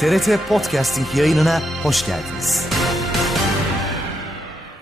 TRT Podcasting yayınına hoş geldiniz.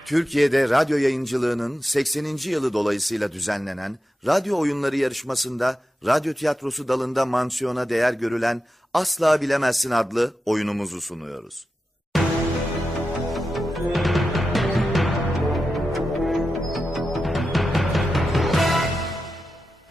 Türkiye'de radyo yayıncılığının 80. yılı dolayısıyla düzenlenen radyo oyunları yarışmasında radyo tiyatrosu dalında mansiyona değer görülen Asla Bilemezsin adlı oyunumuzu sunuyoruz.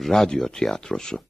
Radyo tiyatrosu.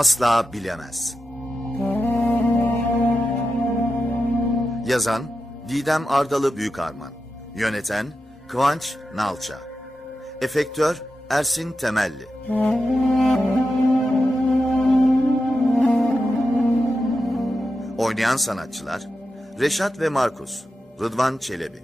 Asla Bilemez. Yazan Didem Ardalı Büyükarman Yöneten Kıvanç Nalça. Efektör Ersin Temelli. Oynayan sanatçılar Reşat ve Markus Rıdvan Çelebi.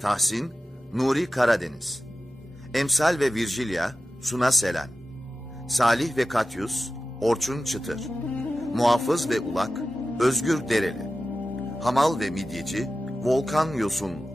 Tahsin Nuri Karadeniz. Emsal ve Virgilia Suna Selen. Salih ve Katyus Orçun Çıtır. Muhafız ve Ulak Özgür Dereli. Hamal ve Midyeci Volkan Yosunlu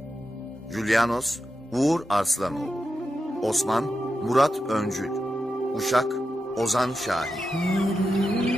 Julianos Uğur Arslanoğlu. Osman Murat Öncül. Uşak Ozan Şahin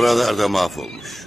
Buralarda mahvolmuş.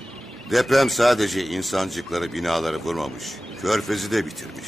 Deprem sadece insancıkları binaları vurmamış. Körfezi de bitirmiş.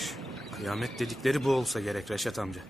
Kıyamet dedikleri bu olsa gerek Reşat amca.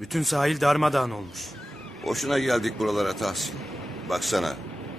Bütün sahil darmadağın olmuş. Boşuna geldik buralara Tahsin. Baksana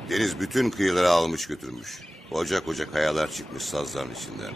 deniz bütün kıyıları almış götürmüş. Koca koca kayalar çıkmış sazların içinden.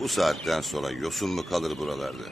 Bu saatten sonra yosun mu kalır buralarda?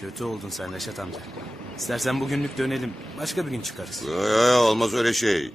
Kötü oldun sen Reşat amca. İstersen bugünlük dönelim. Başka bir gün çıkarız. Yo, yo, yo, olmaz öyle şey.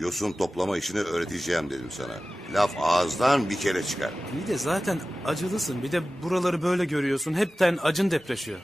Yosun toplama işini öğreteceğim dedim sana. Laf ağızdan bir kere çıkar. Bir de zaten acılısın. Bir de buraları böyle görüyorsun. Hepten acın depreşiyor.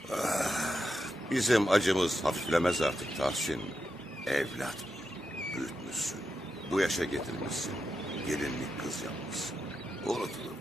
Bizim acımız hafiflemez artık Tahsin. Evlat büyütmüşsün. Bu yaşa getirmişsin. Gelinlik kız yapmışsın. Unutulur.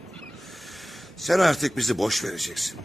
Sen artık bizi boş vereceksin.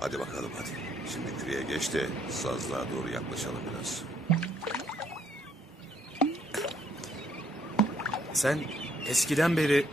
Hadi bakalım hadi. Şimdi küreye geç de sazlığa doğru yaklaşalım biraz. Sen eskiden beri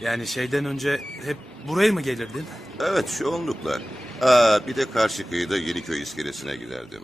yani şeyden önce hep buraya mı gelirdin? Evet çoğunlukla. Aa, bir de karşı kıyıda Yeniköy iskelesine giderdim.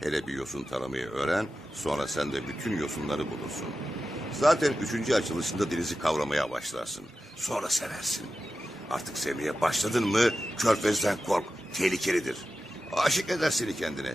Hele bir yosun taramayı öğren, sonra sen de bütün yosunları bulursun. Zaten üçüncü açılışında denizi kavramaya başlarsın. Sonra seversin. Artık sevmeye başladın mı körfezden kork, tehlikelidir. Aşık eder seni kendine.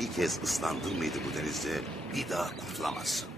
Bir kez ıslandın mıydı bu denizde bir daha kurtulamazsın.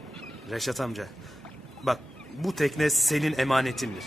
Reşat amca. Bak bu tekne senin emanetindir.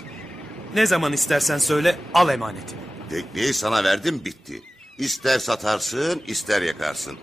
Ne zaman istersen söyle al emanetini. Tekneyi sana verdim bitti. İster satarsın ister yakarsın.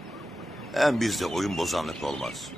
Hem bizde oyun bozanlık olmaz.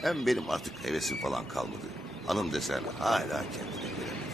Hem benim artık hevesim falan kalmadı. Hanım desen hala kendine gelemedi.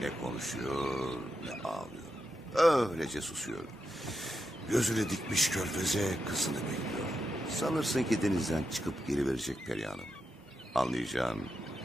Ne konuşuyor ne ağlıyor. Öylece susuyor. Gözünü dikmiş körfeze kızını bekliyor. Sanırsın ki denizden çıkıp geri verecek Perihan'ım. Anlayacağın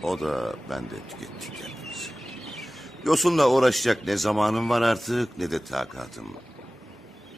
o da ben de tükettik kendimizi. Yosunla uğraşacak ne zamanım var artık ne de takatım.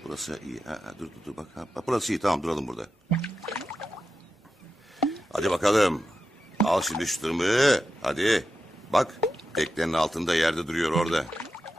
Burası iyi. Ha, ha, dur dur dur bak. Ha, bak burası iyi tamam duralım burada. Hadi bakalım. Al şimdi şu tırmığı. Hadi. Bak teknenin altında yerde duruyor orada.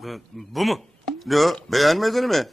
Bu- Bu mu? Ne o, beğenmedin mi?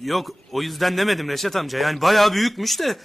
Yok o yüzden demedim Reşat amca. Yani bayağı büyükmüş de.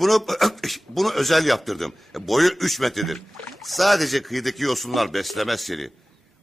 Bunu bunu özel yaptırdım. Boyu üç metredir. Sadece kıyıdaki yosunlar beslemez seni.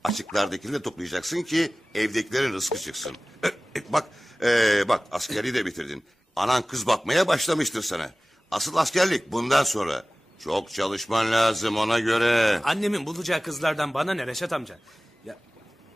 Açıklardakini de toplayacaksın ki evdekilerin rızkı çıksın. Ee, bak, ee, bak askeri de bitirdin. Anan kız bakmaya başlamıştır sana. Asıl askerlik bundan sonra. Çok çalışman lazım ona göre. Annemin bulacağı kızlardan bana ne Reşat amca?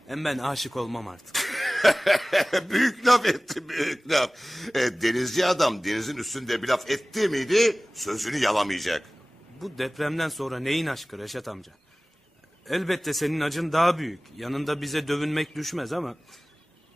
Hem ben aşık olmam artık. büyük laf etti büyük laf. E, denizci adam denizin üstünde bir laf etti miydi sözünü yalamayacak. Bu depremden sonra neyin aşkı Reşat amca? elbette senin acın daha büyük. Yanında bize dövünmek düşmez ama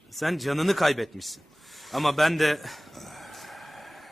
sen canını kaybetmişsin. Ama ben de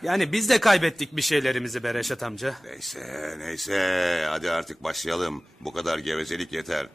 yani biz de kaybettik bir şeylerimizi be Reşat amca. Neyse neyse hadi artık başlayalım. Bu kadar gevezelik yeter.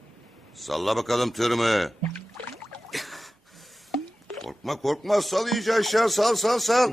Salla bakalım tırmı. Korkma korkma sal iyice aşağı sal sal sal.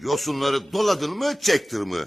Yosunları doladın mı çek tırmı.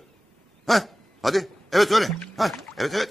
Hah hadi evet öyle. Hah evet evet.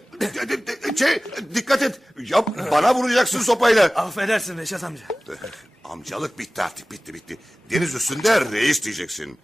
Şey, dikkat et. Ya, bana vuracaksın sopayla. Affedersin Reşat amca. Amcalık bitti artık bitti bitti. Deniz üstünde reis diyeceksin.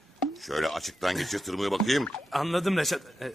Şöyle açıktan geçir tırmığı bakayım. Anladım Reşat. E,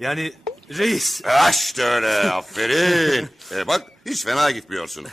Yani reis. Ha işte öyle aferin. E bak hiç fena gitmiyorsun.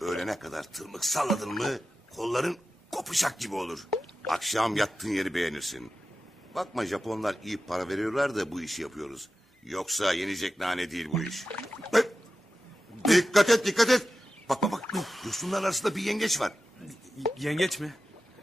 Öğlene kadar tırmık salladın mı kolların kopuşak gibi olur. Akşam yattığın yeri beğenirsin. Bakma Japonlar iyi para veriyorlar da bu işi yapıyoruz. Yoksa yenecek nane değil bu iş. Dikkat et dikkat et. Bak bak bak yosunlar arasında bir yengeç var. Yengeç mi?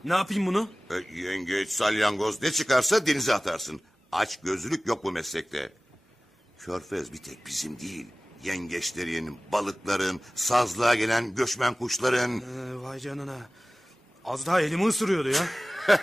Ne yapayım bunu? E, yengeç, salyangoz ne çıkarsa denize atarsın. Aç gözlülük yok bu meslekte. Körfez bir tek bizim değil. Yengeçlerin, balıkların, sazlığa gelen göçmen kuşların. Ee, vay canına. Az daha elimi ısırıyordu ya.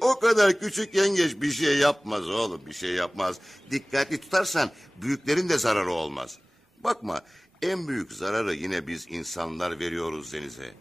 O kadar küçük yengeç bir şey yapmaz oğlum bir şey yapmaz. Dikkatli tutarsan büyüklerin de zararı olmaz. Bakma en büyük zararı yine biz insanlar veriyoruz denize.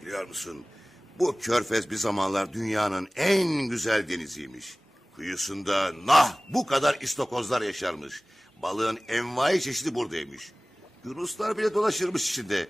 Biliyor musun bu körfez bir zamanlar dünyanın en güzel deniziymiş. Kıyısında nah bu kadar istokozlar yaşarmış. Balığın envai çeşidi buradaymış. Yunuslar bile dolaşırmış içinde.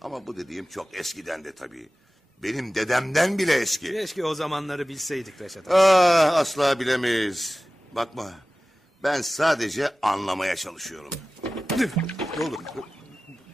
Ama bu dediğim çok eskiden de tabii. Benim dedemden bile eski. Keşke o zamanları bilseydik Reşat amca. Ah asla bilemeyiz. Bakma ben sadece anlamaya çalışıyorum. ne oldu?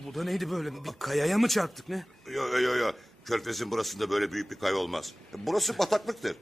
Bu da neydi böyle? Bir kayaya mı çarptık ne? Yo yo yo yo. Körfez'in burasında böyle büyük bir kaya olmaz. Burası bataklıktır.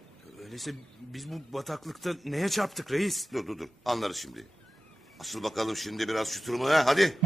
Öyleyse biz bu bataklıkta neye çarptık reis? Dur dur dur anlarız şimdi. Asıl bakalım şimdi biraz şu turumu ha hadi.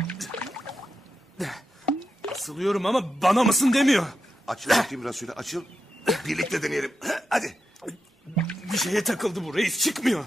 Asılıyorum ama bana mısın demiyor. Açıl bakayım biraz şöyle açıl. Birlikte deneyelim. Hadi. Bir şeye takıldı bu reis çıkmıyor.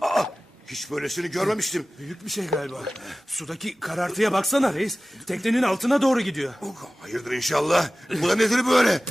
Aa, hiç böylesini görmemiştim. Büyük bir şey galiba. Sudaki karartıya baksana reis. Teknenin altına doğru gidiyor. Hayırdır inşallah. Bu da nedir böyle?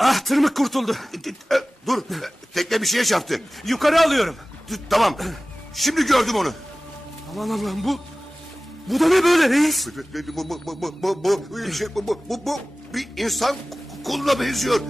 Ah tırmık kurtuldu. Dur tekne bir şeye çarptı. Yukarı alıyorum. Tamam. Şimdi gördüm onu. Aman Allah'ım bu... Bu da ne böyle reis? Bu, bu, bu, bu, bu, bu, şey, bu, bu, bu, bu bir insan koluna benziyor.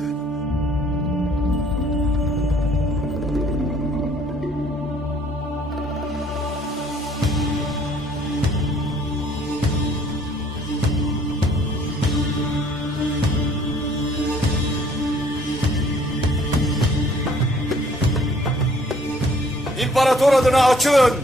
İmparator adına açılın.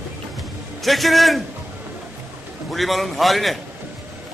Çekilin. Bu limanın hali ne?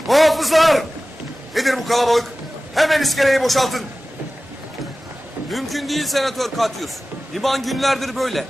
Muhafızlar! Nedir bu kalabalık? Hemen iskeleyi boşaltın. Mümkün değil Senatör Katyus. Liman günlerdir böyle.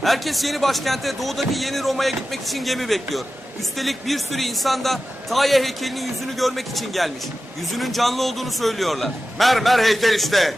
Herkes yeni başkente doğudaki yeni Roma'ya gitmek için gemi bekliyor. Üstelik bir sürü insan da Taya heykelinin yüzünü görmek için gelmiş. Yüzünün canlı olduğunu söylüyorlar. Mermer heykel işte.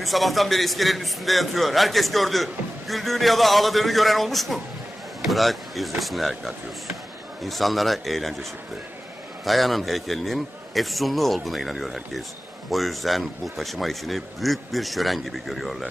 Dün sabahtan beri iskelenin üstünde yatıyor. Herkes gördü. Güldüğünü ya da ağladığını gören olmuş mu? Bırak izlesinler Katyus. İnsanlara eğlence çıktı. Taya'nın heykelinin efsunlu olduğuna inanıyor herkes. O yüzden bu taşıma işini büyük bir şölen gibi görüyorlar.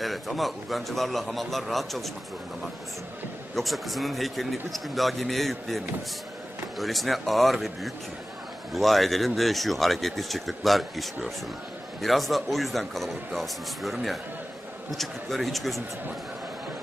Evet ama urgancılarla hamallar rahat çalışmak zorunda Markus. Yoksa kızının heykelini üç gün daha gemiye yükleyemeyiz. Öylesine ağır ve büyük ki. Dua edelim de şu hareketli çıktıklar iş görsün. Biraz da o yüzden kalabalık dağılsın istiyorum ya. Bu çıktıkları hiç gözüm tutmadı.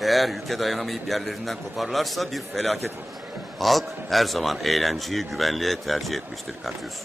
Eğer yüke dayanamayıp yerlerinden koparlarsa bir felaket olur. Halk her zaman eğlenceyi güvenliğe tercih etmiştir Katyus.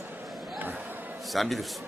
Sen bilirsin.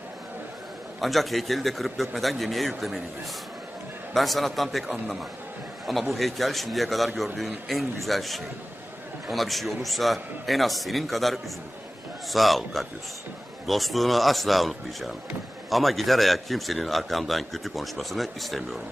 Ancak heykeli de kırıp dökmeden gemiye yüklemeliyiz. Ben sanattan pek anlamam. Ama bu heykel şimdiye kadar gördüğüm en güzel şey. Ona bir şey olursa en az senin kadar üzülür. Sağ ol Katyus. Dostluğunu asla unutmayacağım. Ama gider ayak kimsenin arkamdan kötü konuşmasını istemiyorum.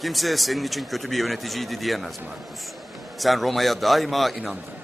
Kimse senin için kötü bir yöneticiydi diyemez Markus. Sen Roma'ya daima inandın.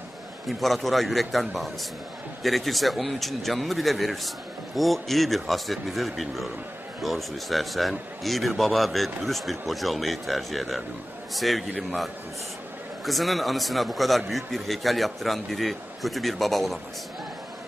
İmparatora yürekten bağlısın. Gerekirse onun için canını bile verirsin. Bu iyi bir haslet midir bilmiyorum. Doğrusunu istersen iyi bir baba ve dürüst bir koca olmayı tercih ederdim. Sevgili Markus, Kızının anısına bu kadar büyük bir heykel yaptıran biri kötü bir baba olamaz.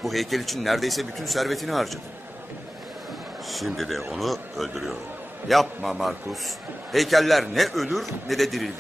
Bu heykel için neredeyse bütün servetini harcadı. Şimdi de onu öldürüyorum. Yapma Markus. Heykeller ne ölür ne de dirilir.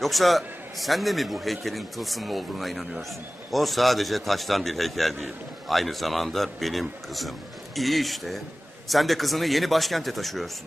Yoksa sen de mi bu heykelin tılsımlı olduğuna inanıyorsun? O sadece taştan bir heykel değil. Aynı zamanda benim kızım. İyi işte. Sen de kızını yeni başkente taşıyorsun.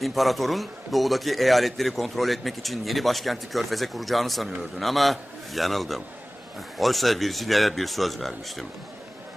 İmparatorun doğudaki eyaletleri kontrol etmek için yeni başkenti Körfez'e kuracağını sanıyordun ama... Yanıldım. Oysa Virgilia'ya bir söz vermiştim.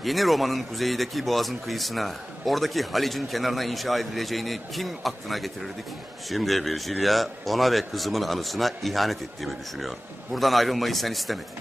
Yeni Roma'nın kuzeydeki boğazın kıyısına, oradaki Halic'in kenarına inşa edileceğini kim aklına getirirdi ki? Şimdi Virgilia ona ve kızımın anısına ihanet ettiğimi düşünüyor. Buradan ayrılmayı sen istemedin.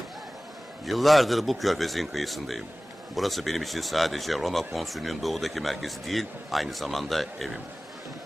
Yıllardır bu körfezin kıyısındayım. Burası benim için sadece Roma konsülünün doğudaki merkezi değil, aynı zamanda evim.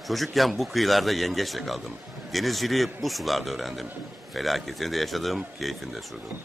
Çocukken bu kıyılarda yengeçle kaldım. Denizciliği bu sularda öğrendim. Felaketini de yaşadım, keyfini de sürdüm.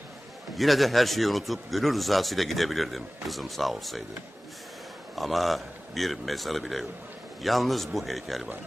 Yine de her şeyi unutup gönül rızasıyla gidebilirdim, kızım sağ olsaydı. Ama bir mezarı bile yok. Yalnız bu heykel var.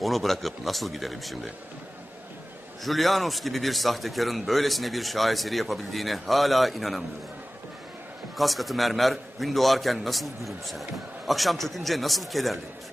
Onu bırakıp nasıl giderim şimdi? Julianos gibi bir sahtekarın böylesine bir şaheseri yapabildiğine hala inanamıyorum. Kas katı mermer gün doğarken nasıl gülümser, akşam çökünce nasıl kederlenir.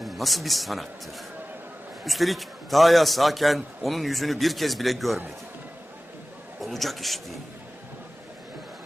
Bu nasıl bir sanattır? Üstelik Taya sağken onun yüzünü bir kez bile görmedi. Olacak iş değil.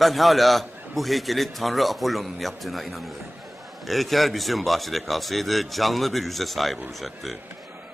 Ben hala bu heykeli Tanrı Apollon'un yaptığına inanıyorum. Heykel bizim bahçede kalsaydı canlı bir yüze sahip olacaktı.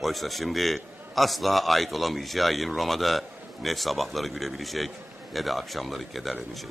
Oysa şimdi asla ait olamayacağı yeni Roma'da ne sabahları gülebilecek ne de akşamları kederlenecek.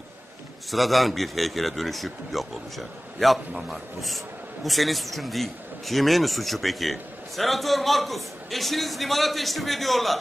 Sıradan bir heykele dönüşüp yok olacak. Yapma Markus. Bu senin suçun değil. Kimin suçu peki? Senatör Markus, eşiniz limana teşrif ediyorlar.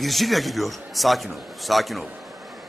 Virgilia geliyor. Sakin ol, sakin ol.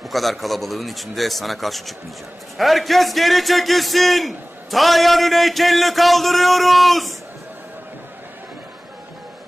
Bu kadar kalabalığın içinde sana karşı çıkmayacaktır. Herkes geri çekilsin. Tayya'nın heykelini kaldırıyoruz.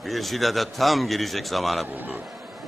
Virgilia da tam gelecek zamana buldu.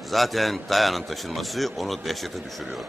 Zaten Dayan'ın taşınması onu dehşete düşürüyor.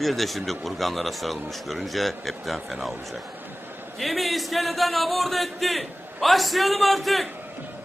Bir de şimdi urganlara sarılmış görünce hepten fena olacak. Gemi iskeleden abord etti. Başlayalım artık.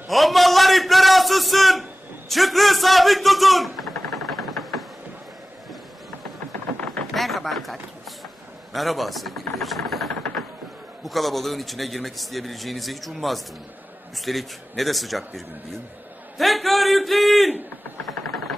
Hammallar ipleri asılsın. Çıkrığı sabit tutun. Merhaba Katyus. Merhaba sevgili Virginia. Bu kalabalığın içine girmek isteyebileceğinizi hiç ummazdım. Üstelik ne de sıcak bir gün değil mi? Tekrar yükleyin.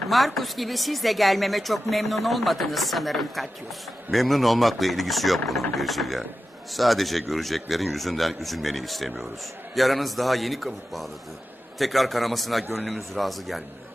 Markus gibi siz de gelmeme çok memnun olmadınız sanırım Katyus. Memnun olmakla ilgisi yok bunun Virgilia. Sadece göreceklerin yüzünden üzülmeni istemiyoruz. Yaranız daha yeni kabuk bağladı. Tekrar kanamasına gönlümüz razı gelmiyor.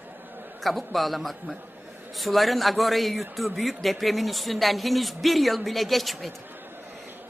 Kabuk bağlamak mı? Suların Agora'yı yuttuğu büyük depremin üstünden henüz bir yıl bile geçmedi.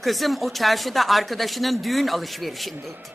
Kızım o çarşıda arkadaşının düğün alışverişindeydi.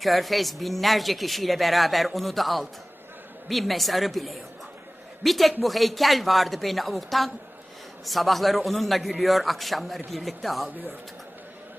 Körfez binlerce kişiyle beraber onu da aldı. Bir mezarı bile yok. Bir tek bu heykel vardı beni avutan. Sabahları onunla gülüyor, akşamları birlikte ağlıyorduk.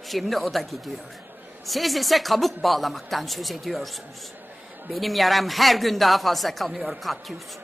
Şimdi o da gidiyor. Siz ise kabuk bağlamaktan söz ediyorsunuz. Benim yaram her gün daha fazla kanıyor Katyus.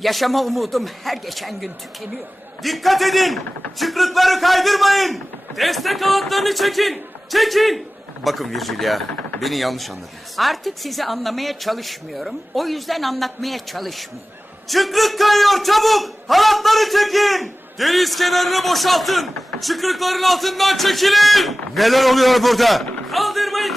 Yaşama umudum her geçen gün tükeniyor. Dikkat edin. Çıkrıkları kaydırmayın. Destek halatlarını çekin. Çekin. Bakın Virgilia, beni yanlış anladınız. Artık sizi anlamaya çalışmıyorum. O yüzden anlatmaya çalışmayın. Çıkrık kayıyor çabuk. Halatları çekin. Deniz kenarını boşaltın. Çıkrıkların altından çekilin. Neler oluyor burada? Kaldırmayı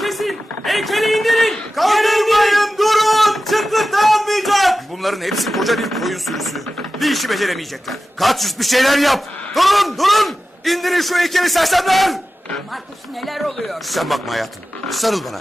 kesin. Heykeli indirin. Kaldırmayın durun. Çıkrık dayanmayacak. Bunların hepsi koca bir koyun sürüsü. Bir işi beceremeyecekler. Kaç bir şeyler yap. Durun, durun! İndirin şu heykeli sersemler! Markus neler oluyor? Sen bakma hayatım. Sarıl bana.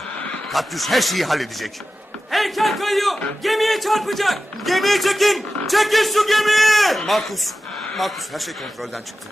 Katyüs her şeyi halledecek. Heykel kayıyor. Gemiye çarpacak. Gemiyi çekin. Çekin şu gemiyi. Markus, Markus her şey kontrolden çıktı.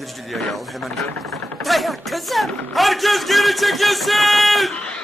Virgilia'yı al hemen gel. Dayak kızım. Herkes geri çekilsin.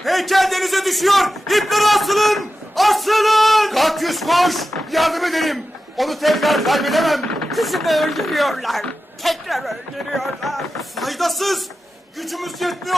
Heykel denize düşüyor. İpleri asılın. Asılın. Katyüs koş. Yardım edelim. Onu tekrar kaybedemem. Kızımı öldürüyorlar. Tekrar öldürüyorlar. Faydasız. Gücümüz yetmiyor.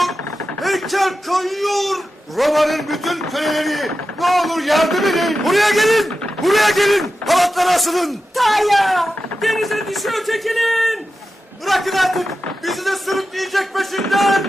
Heykel kayıyor. Roma'nın bütün köleleri ne olur yardım edin. Buraya gelin. Buraya gelin. Halatlara asılın. Taya! Denize düşüyor çekilin. Bırakın artık. Bizi de sürükleyecek peşinden.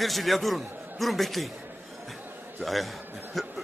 Virgilia durun, durun bekleyin. Tahya,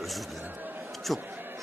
özür dilerim. Çok,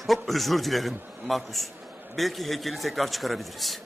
çok özür dilerim. Markus, belki heykeli tekrar çıkarabiliriz.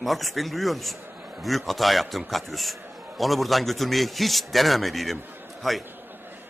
Markus beni duyuyor musun? Büyük hata yaptım Katyus. Onu buradan götürmeyi hiç denememeliydim. Hayır.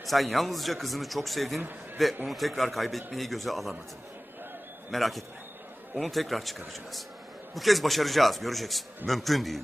Sen yalnızca kızını çok sevdin ve onu tekrar kaybetmeyi göze alamadın. Merak etme. Onu tekrar çıkaracağız. Bu kez başaracağız, göreceksin. Mümkün değil.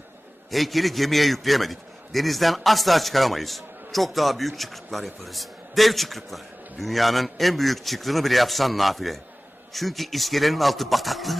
Heykeli gemiye yükleyemedik. Denizden asla çıkaramayız. Çok daha büyük çıkrıklar yaparız. Dev çıkrıklar. Dünyanın en büyük çıkrını bile yapsan nafile. Çünkü iskelenin altı bataklık.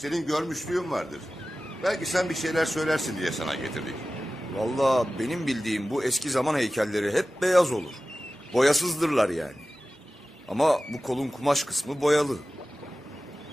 Senin görmüşlüğün vardır. Belki sen bir şeyler söylersin diye sana getirdik. Vallahi benim bildiğim bu eski zaman heykelleri hep beyaz olur. Boyasızdırlar yani. Ama bu kolun kumaş kısmı boyalı.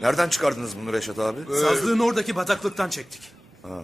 Nereden çıkardınız bunu Reşat abi? Sazlığın oradaki bataklıktan çektik. Ha,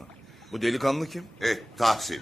bu delikanlı kim? Eh Tahsin.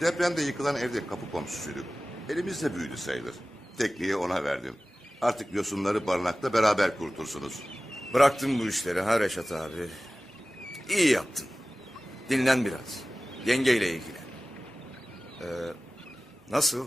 Depremde yıkılan evde kapı komşusuyduk. Elimizde büyüdü sayılır. Tekliği ona verdim. Artık yosunları barınakta beraber kurtursunuz. Bıraktın bu işleri ha Reşat abi. İyi yaptın. Dinlen biraz. Yengeyle ilgilen. Ee, nasıl?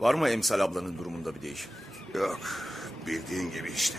Var mı Emsal ablanın durumunda bir değişiklik? Yok bildiğin gibi işte.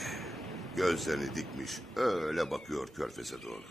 Gözlerini dikmiş öyle bakıyor körfeze doğru.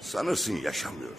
Sanırsın yaşamıyor.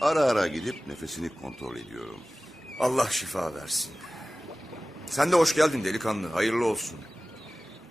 Ara ara gidip nefesini kontrol ediyorum. Allah şifa versin. Sen de hoş geldin delikanlı. Hayırlı olsun.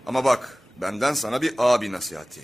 Ama bak benden sana bir abi nasihati.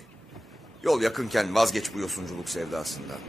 Yol yakınken vazgeç bu yosunculuk sevdasından.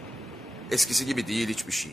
Eskisi gibi değil hiçbir şey.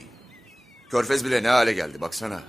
Körfez bile ne hale geldi baksana.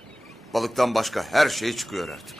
Balıktan başka her şey çıkıyor artık.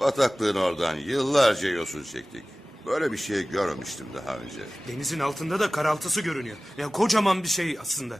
Bataklığın oradan yıllarca yosun çektik. Böyle bir şey görmemiştim daha önce. Denizin altında da karaltısı görünüyor. Yani kocaman bir şey aslında.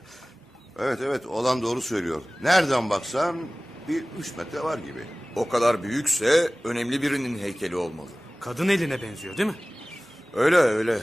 Evet evet olan doğru söylüyor. Nereden baksan bir üç metre var gibi. O kadar büyükse önemli birinin heykeli olmalı. Kadın eline benziyor değil mi? Öyle öyle.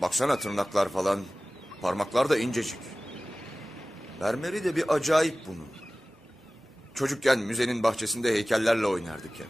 Baksana tırnaklar falan. Parmaklar da incecik. Mermeri de bir acayip bunun. Çocukken müzenin bahçesinde heykellerle oynardık ya.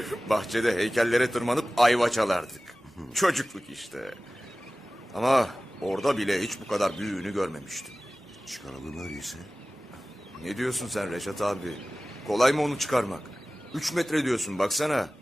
Bahçede heykellere tırmanıp ayva çalardık. Çocukluk işte. Ama orada bile hiç bu kadar büyüğünü görmemiştim. Çıkaralım öyleyse. Ne diyorsun sen Reşat abi? Kolay mı onu çıkarmak? Üç metre diyorsun baksana.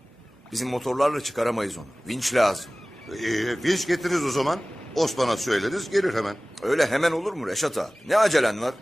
Bizim motorlarla çıkaramayız onu. Vinç lazım. Ee, vinç getiririz o zaman. Osman'a söyleriz gelir hemen. Öyle hemen olur mu Reşat abi? Ne acelen var?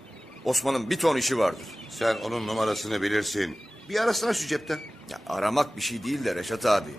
Osman'ın bir ton işi vardır. Sen onun numarasını bilirsin. Bir arasana şu cepten. Ya aramak bir şey değil de Reşat abi.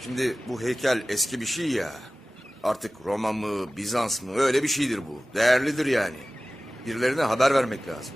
Şimdi bu heykel eski bir şey ya. Artık Roma mı, Bizans mı öyle bir şeydir bu. Değerlidir yani. Birilerine haber vermek lazım.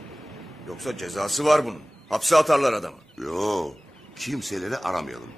Yoksa cezası var bunun. Hapse atarlar adamı. Yo, kimseleri aramayalım.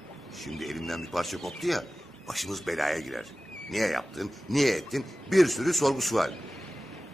Şimdi elimden bir parça koptu ya, başımız belaya girer. Niye yaptın, niye ettin, bir sürü sorgusu var.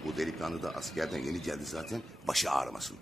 Bu delikanlı da askerden yeni geldi zaten, başı ağrımasın.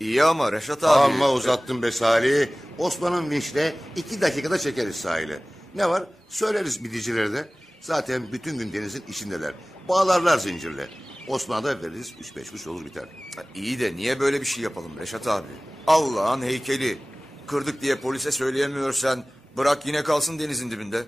İyi ama Reşat abi... Amma uzattın be Salih. Osman'ın vinçle iki dakikada çekeriz sahile. Ne var? Söyleriz bidicilere de. Zaten bütün gün denizin içindeler. Bağlarlar zincirle. Osman'a da veririz üç beş kuş olur biter. Ha, İyi de niye böyle bir şey yapalım Reşat abi? Allah'ın heykeli. Kırdık diye polise söyleyemiyorsan bırak yine kalsın denizin dibinde.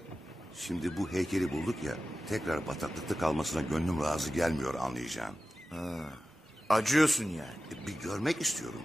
Şimdi bu heykeli bulduk ya, tekrar bataklıkta kalmasına gönlüm razı gelmiyor anlayacağım. Acıyorsun yani. E, bir görmek istiyorum.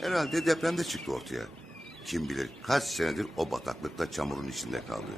Herhalde depremde çıktı ortaya. Kim bilir kaç senedir o bataklıkta çamurun içinde kaldı.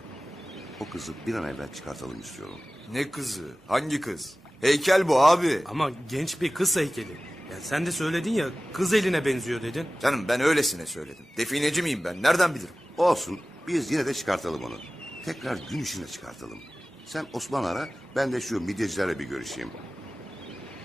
O kızı bir an evvel çıkartalım istiyorum. Ne kızı? Hangi kız? Heykel bu abi. Ama genç bir kız heykeli. Ya sen de söyledin ya kız eline benziyor dedin. Canım ben öylesine söyledim. Defineci miyim ben? Nereden bilirim? Olsun biz yine de çıkartalım onu. Tekrar gün içinde çıkartalım. Sen Osman ara ben de şu midyecilerle bir görüşeyim.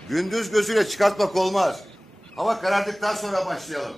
Gündüz gözüyle çıkartmak olmaz. Hava karardıktan sonra başlayalım.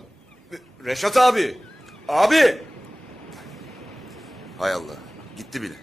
Reşat abi. Abi. Hay Allah. Gitti bile.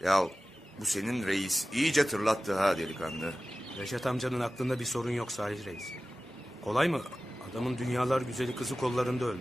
Ya bu senin reis iyice tırlattı ha delikanlı. Reşat amcanın aklında bir sorun yok Salih Reis. Kolay mı? Adamın dünyalar güzeli kızı kollarında öldü.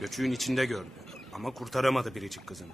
Göçüğün içinde gördü. Ama kurtaramadı biricik kızını.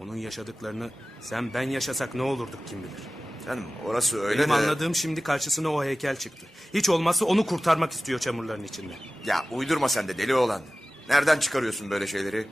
Onun yaşadıklarını sen ben yaşasak ne olurduk kim bilir. Canım orası öyle Benim de... anladığım şimdi karşısına o heykel çıktı. Hiç olmazsa onu kurtarmak istiyor çamurların içinde. Ya uydurma sen de deli oğlan. Nereden çıkarıyorsun böyle şeyleri?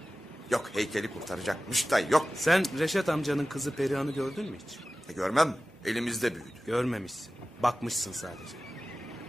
Yok heykeli kurtaracakmış da yok. Sen Reşat amcanın kızı Perihan'ı gördün mü hiç? E, görmem elimizde büyüdü. Görmemişsin. Bakmışsın sadece.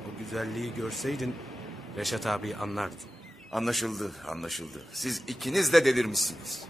O güzelliği görseydin Reşat abiyi anlardın. Anlaşıldı anlaşıldı. Siz ikiniz de delirmişsiniz.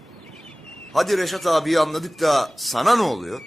Hadi Reşat abiyi anladık da sana ne oluyor?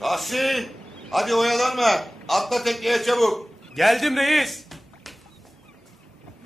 Tahsin hadi oyalanma. Atla tekneye çabuk. Geldim reis.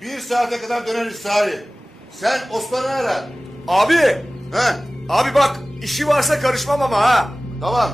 Bir saate kadar döneriz Salih. Sen Osman'ı ara. Abi! He Abi bak işi varsa karışmam ama ha. tamam.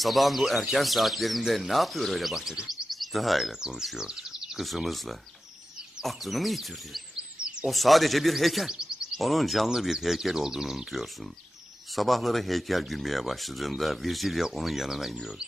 Sabahın bu erken saatlerinde ne yapıyor öyle bahçede? Daha ile konuşuyor. Kızımızla. Aklını mı yitirdi? O sadece bir heykel. Onun canlı bir heykel olduğunu unutuyorsun. Sabahları heykel gülmeye başladığında Virgilia onun yanına iniyor.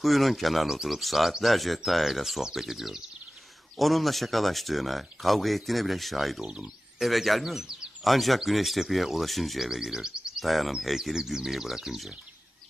Kuyunun kenarına oturup saatlerce Taya ile sohbet ediyor. Onunla şakalaştığına, kavga ettiğine bile şahit oldum. Eve gelmiyor mu? Ancak Güneştepe'ye ulaşınca eve gelir. Taya'nın heykeli gülmeyi bırakınca.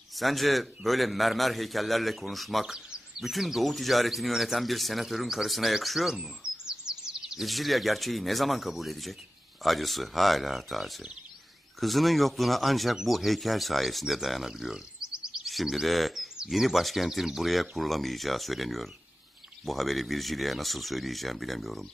Sence böyle mermer heykellerle konuşmak bütün doğu ticaretini yöneten bir senatörün karısına yakışıyor mu? Virgilia gerçeği ne zaman kabul edecek? Acısı hala taze. Kızının yokluğuna ancak bu heykel sayesinde dayanabiliyor. Şimdi de yeni başkentin buraya kurulamayacağı söyleniyor. Bu haberi Virgilia'ya nasıl söyleyeceğim bilemiyorum.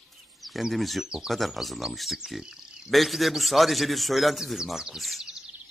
Kendimizi o kadar hazırlamıştık ki. Belki de bu sadece bir söylentidir Markus.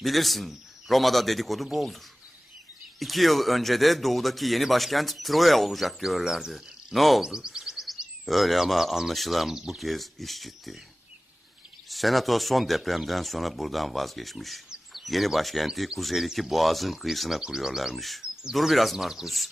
Bilirsin Roma'da dedikodu boldur. İki yıl önce de doğudaki yeni başkent Troya olacak diyorlardı. Ne oldu? Öyle ama anlaşılan bu kez iş ciddi. Senato son depremden sonra buradan vazgeçmiş. Yeni başkenti kuzeydeki boğazın kıyısına kuruyorlarmış. Dur biraz Markus.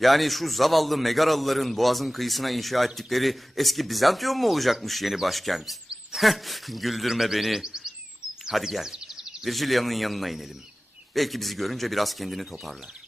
Yani şu zavallı Megaralıların boğazın kıyısına inşa ettikleri eski Bizantiyon mu olacakmış yeni başkent? Güldürme beni. Hadi gel. Virgilia'nın yanına inelim. Belki bizi görünce biraz kendini toparlar.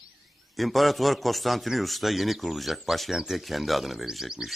İmparator Konstantinius da yeni kurulacak başkente kendi adını verecekmiş.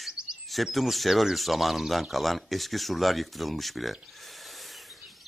Septimus Severus zamanından kalan eski surlar yıktırılmış bile.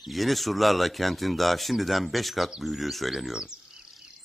Yeni surlarla kentin daha şimdiden beş kat büyüdüğü söyleniyor.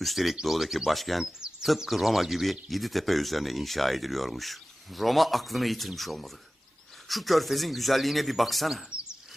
Üstelik doğudaki başkent tıpkı Roma gibi yedi tepe üzerine inşa ediliyormuş. Roma aklını yitirmiş olmalı. Şu körfezin güzelliğine bir baksana.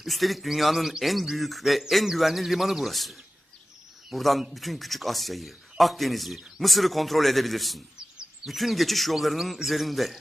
Üstelik dünyanın en büyük ve en güvenli limanı burası. Buradan bütün küçük Asya'yı, Akdeniz'i, Mısır'ı kontrol edebilirsin. Bütün geçiş yollarının üzerinde.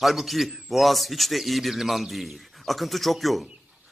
Halbuki Boğaz hiç de iyi bir liman değil. Akıntı çok yoğun.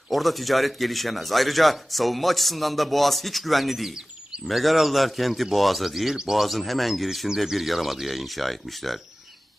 Orada ticaret gelişemez. Ayrıca savunma açısından da Boğaz hiç güvenli değil. Megaralılar kenti Boğaz'a değil, Boğaz'ın hemen girişinde bir yarımadaya inşa etmişler.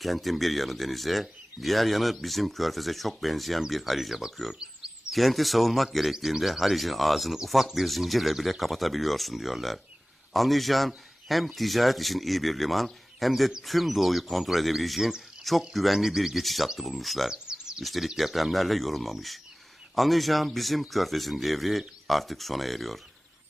Kentin bir yanı denize, diğer yanı bizim körfeze çok benzeyen bir halice bakıyor. Kenti savunmak gerektiğinde Halic'in ağzını ufak bir zincirle bile kapatabiliyorsun diyorlar. Anlayacağın hem ticaret için iyi bir liman hem de tüm doğuyu kontrol edebileceğin çok güvenli bir geçiş hattı bulmuşlar. Üstelik depremlerle yorulmamış. Anlayacağım bizim körfezin devri artık sona eriyor.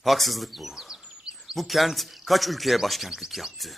Haksızlık bu. Bu kent kaç ülkeye başkentlik yaptı.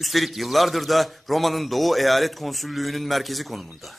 Üstelik yıllardır da Roma'nın Doğu Eyalet Konsüllüğü'nün merkezi konumunda.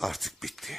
Artık bitti.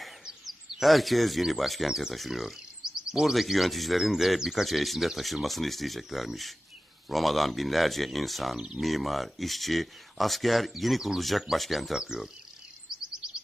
Herkes yeni başkente taşınıyor. Buradaki yöneticilerin de birkaç ay içinde taşınmasını isteyeceklermiş. Roma'dan binlerce insan, mimar, işçi, asker yeni kurulacak başkente akıyor.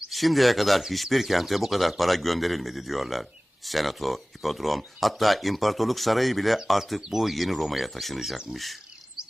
Şimdiye kadar hiçbir kente bu kadar para gönderilmedi diyorlar. Senato, hipodrom, hatta imparatorluk sarayı bile artık bu yeni Roma'ya taşınacakmış.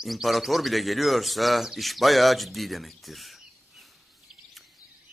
İmparator bile geliyorsa iş bayağı ciddi demektir.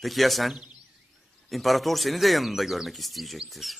Peki ya sen? İmparator seni de yanında görmek isteyecektir.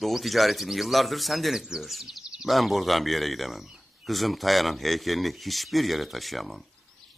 Doğu ticaretini yıllardır sen denetliyorsun. Ben buradan bir yere gidemem. Kızım Taya'nın heykelini hiçbir yere taşıyamam.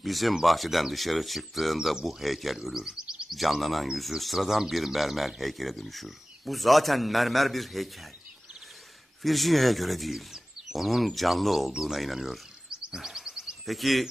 Bizim bahçeden dışarı çıktığında bu heykel ölür. Canlanan yüzü sıradan bir mermer heykele dönüşür. Bu zaten mermer bir heykel. Virginia'ya göre değil. Onun canlı olduğuna inanıyor. Peki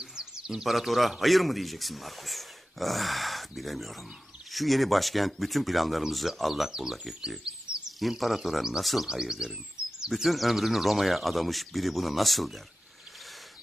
imparatora hayır mı diyeceksin Markus? Ah, bilemiyorum. Şu yeni başkent bütün planlarımızı allak bullak etti. İmparatora nasıl hayır derim? Bütün ömrünü Roma'ya adamış biri bunu nasıl der?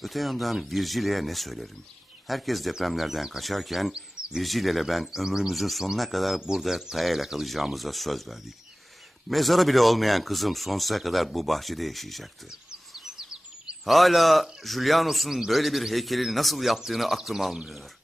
Öte yandan Virgilia'ya ne söylerim? Herkes depremlerden kaçarken Virgilia ile ben ömrümüzün sonuna kadar burada Taya'yla kalacağımıza söz verdik. Mezarı bile olmayan kızım sonsuza kadar bu bahçede yaşayacaktı. Hala Julianos'un böyle bir heykeli nasıl yaptığını aklım almıyor.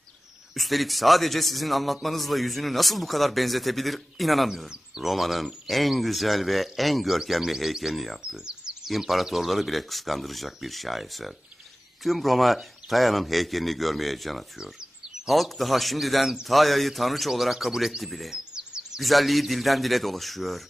Üstelik sadece sizin anlatmanızla yüzünü nasıl bu kadar benzetebilir inanamıyorum. Roma'nın en güzel ve en görkemli heykelini yaptı. İmparatorları bile kıskandıracak bir şaheser. Tüm Roma Taya'nın heykelini görmeye can atıyor. Halk daha şimdiden Taya'yı tanrıça olarak kabul etti bile. Güzelliği dilden dile dolaşıyor.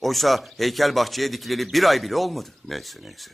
Oysa heykel bahçeye dikileli bir ay bile olmadı. Neyse neyse.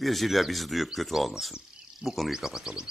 Virgilia bizi duyup kötü olmasın. Bu konuyu kapatalım.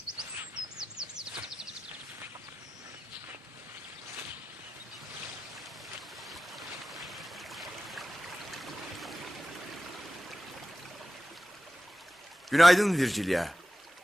Günaydın Virgilia.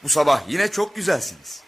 Bu sabah yine çok güzelsiniz.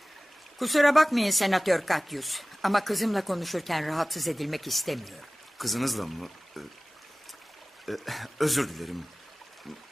Kusura bakmayın Senatör Katyus. Ama kızımla konuşurken rahatsız edilmek istemiyorum. Kızınızla mı? Ee, e, özür dilerim.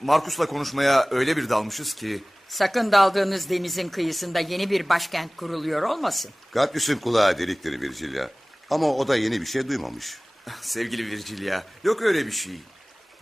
Markus'la konuşmaya öyle bir dalmışız ki... Sakın daldığınız denizin kıyısında yeni bir başkent kuruluyor olmasın. Gatlus'un kulağı deliktir Virgilia. Ama o da yeni bir şey duymamış. Sevgili Virgilia, yok öyle bir şey.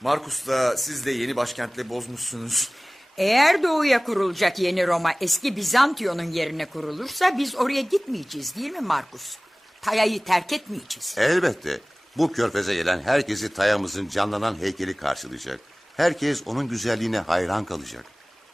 Markus'la siz de yeni başkentle bozmuşsunuz. Eğer doğuya kurulacak yeni Roma eski Bizantiyon'un yerine kurulursa biz oraya gitmeyeceğiz değil mi Markus? Taya'yı terk etmeyeceğiz. Elbette. Bu körfeze gelen herkesi Taya'mızın canlanan heykeli karşılayacak. Herkes onun güzelliğine hayran kalacak.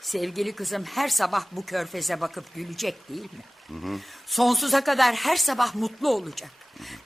Sevgili kızım her sabah bu körfeze bakıp gülecek değil mi? Sonsuza kadar her sabah mutlu olacak.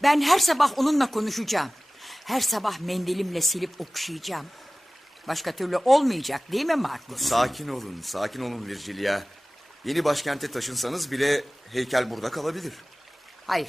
Ben her sabah onunla konuşacağım. Her sabah mendilimle silip okşayacağım. Başka türlü olmayacak değil mi Markus? Sakin olun, sakin olun Virgilia. Yeni başkente taşınsanız bile heykel burada kalabilir. Hayır.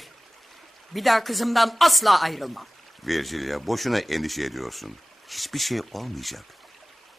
Bir daha kızımdan asla ayrılmam. Virgilia boşuna endişe ediyorsun. Hiçbir şey olmayacak.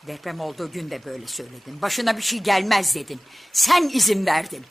Deprem olduğu gün de böyle söyledin. Başına bir şey gelmez dedin. Sen izin verdin.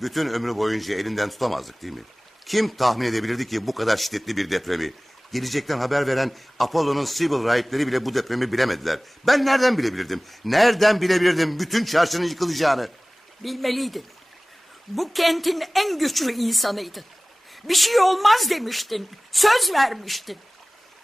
Bütün ömrü boyunca elinden tutamazdık değil mi? Kim tahmin edebilirdi ki bu kadar şiddetli bir depremi? Gelecekten haber veren Apollo'nun Sibyl rahipleri bile bu depremi bilemediler. Ben nereden bilebilirdim? Nereden bilebilirdim bütün çarşının yıkılacağını? Bilmeliydin. Bu kentin en güçlü insanıydın. Bir şey olmaz demiştin. Söz vermiştin.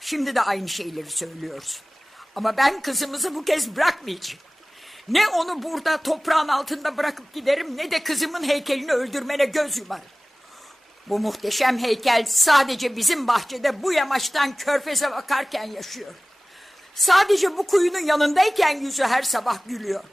Şimdi de aynı şeyleri söylüyorsun. Ama ben kızımızı bu kez bırakmayacağım. Ne onu burada toprağın altında bırakıp giderim ne de kızımın heykelini öldürmene göz yumarım. Bu muhteşem heykel sadece bizim bahçede bu yamaçtan körfeze bakarken yaşıyor. Sadece bu kuyunun yanındayken yüzü her sabah gülüyor.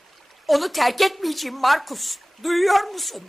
Onu terk etmeyeceğim Markus. Duyuyor musun?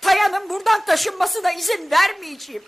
Taya'nın buradan taşınmasına izin vermeyeceğim.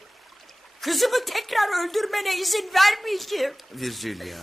Kızımı tekrar öldürmene izin vermeyeceğim. Virgilia,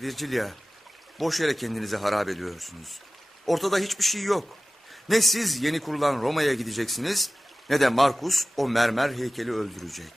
Virgilia. Boş yere kendinizi harap ediyorsunuz. Ortada hiçbir şey yok. Ne siz yeni kurulan Roma'ya gideceksiniz... ...ne de Markus o mermer heykeli öldürecek.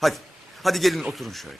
Hadi, hadi gelin oturun şöyle.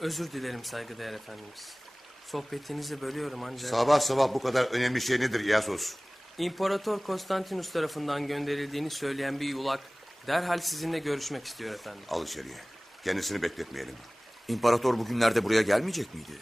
Özür dilerim saygıdeğer efendimiz. Sohbetinizi bölüyorum ancak... Sabah sabah bu kadar önemli şey nedir Yasos? İmparator Konstantinus tarafından gönderildiğini söyleyen bir yulak... ...derhal sizinle görüşmek istiyor efendim. Al içeriye. Kendisini bekletmeyelim. İmparator bugünlerde buraya gelmeyecek miydi?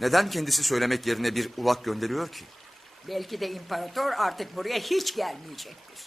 Neden kendisi söylemek yerine bir ulak gönderiyor ki? Belki de imparator artık buraya hiç gelmeyecektir.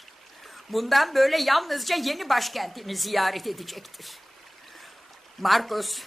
Bundan böyle yalnızca yeni başkentini ziyaret edecektir. Marcos,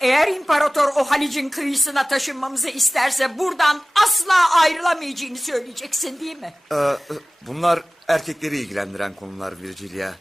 eğer imparator o Halic'in kıyısına taşınmamızı isterse buradan asla ayrılamayacağını söyleyeceksin değil mi? Ee, bunlar erkekleri ilgilendiren konular Virgilia.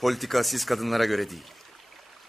Politika siz kadınlara göre değil.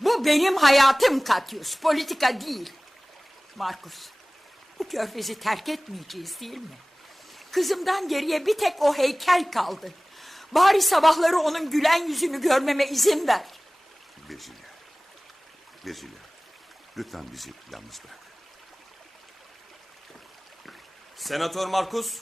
Bu benim hayatım Katyus, politika değil. Markus, bu körfezi terk etmeyeceğiz değil mi? Kızımdan geriye bir tek o heykel kaldı. Bari sabahları onun gülen yüzünü görmeme izin ver. Virginia. Virginia. Lütfen bizi yalnız bırak. Senatör Markus,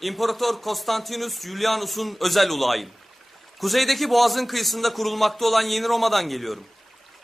İmparator Konstantinus Julianus'un özel ulağıyım. Kuzeydeki boğazın kıyısında kurulmakta olan Yeni Roma'dan geliyorum.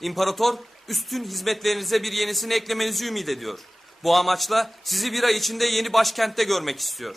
İmparator, üstün hizmetlerinize bir yenisini eklemenizi ümit ediyor. Bu amaçla sizi bir ay içinde yeni başkentte görmek istiyor.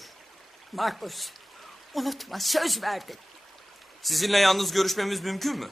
Markus, unutma söz verdin. Sizinle yalnız görüşmemiz mümkün mü?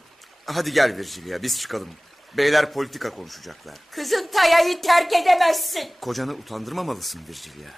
Hadi gel Virgilia biz çıkalım. Beyler politika konuşacaklar. Kızın Taya'yı terk edemezsin. Kocanı utandırmamalısın Virgilia.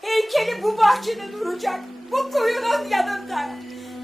Heykeli bu bahçede duracak. Bu kuyunun yanında.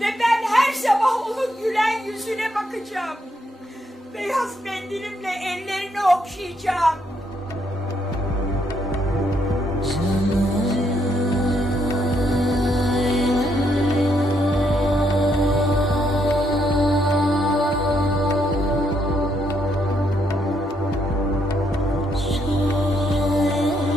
Ve ben her sabah onun gülen yüzüne bakacağım. Beyaz mendilimle ellerini okşayacağım.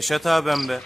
Reşat abim be.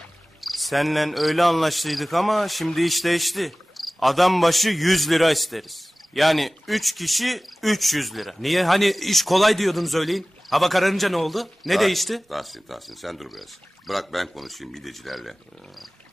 Senle öyle anlaştıydık ama şimdi iş değişti. Adam başı 100 lira isteriz. Yani 3 kişi 300 lira. Niye hani iş kolay diyordun söyleyin. Hava kararınca ne oldu? Ne Tah- değişti? Tahsin, Tahsin sen dur biraz. Bırak ben konuşayım midecilerle.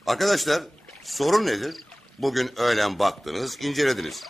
Arkadaşlar sorun nedir? Bugün öğlen baktınız, incelediniz.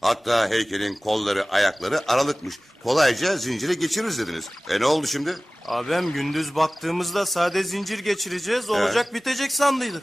Hatta heykelin kolları, ayakları aralıkmış. Kolayca zincire geçiririz dediniz. E ne oldu şimdi? Abim gündüz baktığımızda sade zincir geçireceğiz olacak bitecek sandıydık.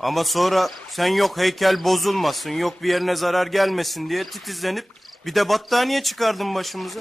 Ama sonra sen yok heykel bozulmasın yok bir yerine zarar gelmesin diye titizlenip bir de battaniye çıkardın başımıza.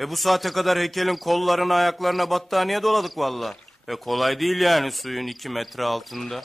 E bu saate kadar heykelin kollarına ayaklarına battaniye doladık valla. E kolay değil yani suyun iki metre altında.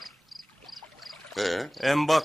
Ee, Hem bak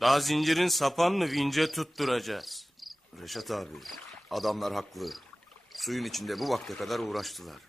daha zincirin sapanını vince tutturacağız. Reşat abi adamlar haklı. Suyun içinde bu vakte kadar uğraştılar.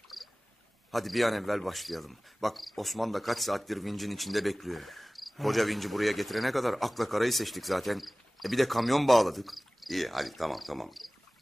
Hadi bir an evvel başlayalım. Bak Osman da kaç saattir vincin içinde bekliyor. Koca vinci buraya getirene kadar akla karayı seçtik zaten. E bir de kamyon bağladık. iyi hadi tamam tamam.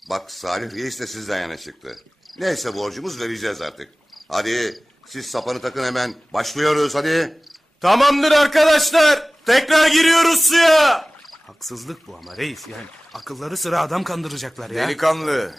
Bak Salih Reis de sizden yana çıktı. Neyse borcumuz vereceğiz artık. Hadi siz sapanı takın hemen. Başlıyoruz hadi. Tamamdır arkadaşlar. Tekrar giriyoruz suya. Haksızlık bu ama reis. Yani akılları sıra adam kandıracaklar ya. Delikanlı.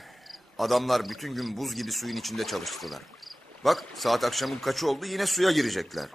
Adamlar bütün gün buz gibi suyun içinde çalıştılar. Bak saat akşamın kaçı oldu yine suya girecekler.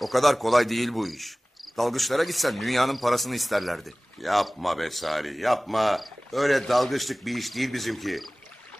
O kadar kolay değil bu iş. Dalgıçlara gitsen dünyanın parasını isterlerdi. Yapma be Salih yapma. Öyle dalgıçlık bir iş değil bizimki.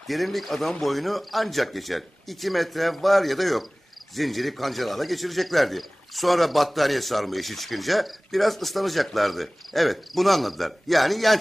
Derinlik adam boyunu ancak geçer. İki metre var ya da yok. Zinciri kancalarla geçireceklerdi. Sonra battaniye sarma işi çıkınca biraz ıslanacaklardı. Evet bunu anladılar. Yani yan.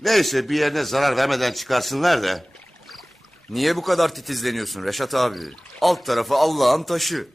Neyse bir yerine zarar vermeden çıkarsınlar da. Niye bu kadar titizleniyorsun Reşat abi? Alt tarafı Allah'ın taşı.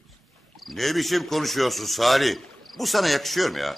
Ne biçim konuşuyorsun Salih? Bu sana yakışıyor mu ya?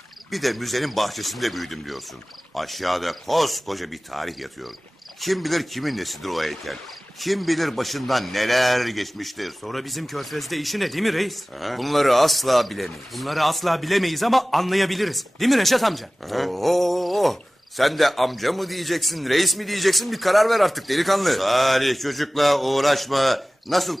Bir de müzenin bahçesinde büyüdüm diyorsun. Aşağıda koskoca bir tarih yatıyor. Kim bilir kimin nesidir o heykel? Kim bilir başından neler geçmiştir. Sonra bizim körfezde işi ne değil mi reis? Bunları asla bilemeyiz. Bunları asla bilemeyiz ama anlayabiliriz. Değil mi Reşat amca? Oo, sen de amca mı diyeceksin, reis mi diyeceksin bir karar ver artık delikanlı. Salih çocukla uğraşma. Nasıl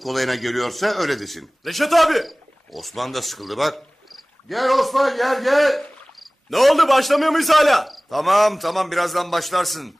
kolayına geliyorsa öyle desin. Reşat abi. Osman da sıkıldı bak. Gel Osman gel gel. Ne oldu başlamıyor muyuz hala? Tamam tamam birazdan başlarsın.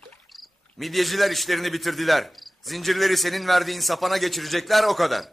Midyeciler işlerini bitirdiler. Zincirleri senin verdiğin sapana geçirecekler o kadar.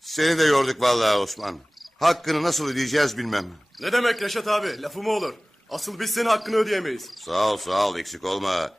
Seni de yorduk vallahi Osman. Hakkını nasıl ödeyeceğiz bilmem. Ne demek Reşat abi lafı mı olur? Asıl biz senin hakkını ödeyemeyiz. Sağ ol sağ ol eksik olma.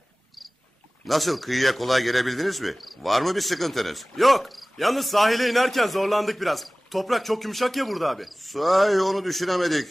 Nasıl kıyıya kolay gelebildiniz mi? Var mı bir sıkıntınız? Yok yalnız sahile inerken zorlandık biraz. Toprak çok yumuşak ya burada abi. Sahi onu düşünemedik.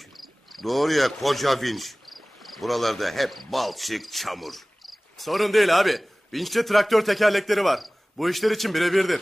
Doğru ya koca vinç. Buralarda hep balçık, çamur. Sorun değil abi. Vinçte traktör tekerlekleri var. Bu işler için birebirdir.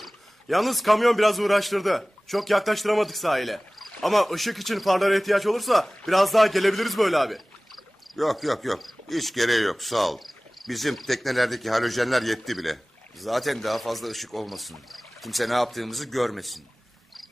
Yalnız kamyon biraz uğraştırdı. Çok yaklaştıramadık sahile. Ama ışık için farlara ihtiyaç olursa biraz daha gelebiliriz böyle abi. Yok yok yok. Hiç gereği yok sağ ol. Bizim teknelerdeki halojenler yetti bile. Zaten daha fazla ışık olmasın. Kimse ne yaptığımızı görmesin.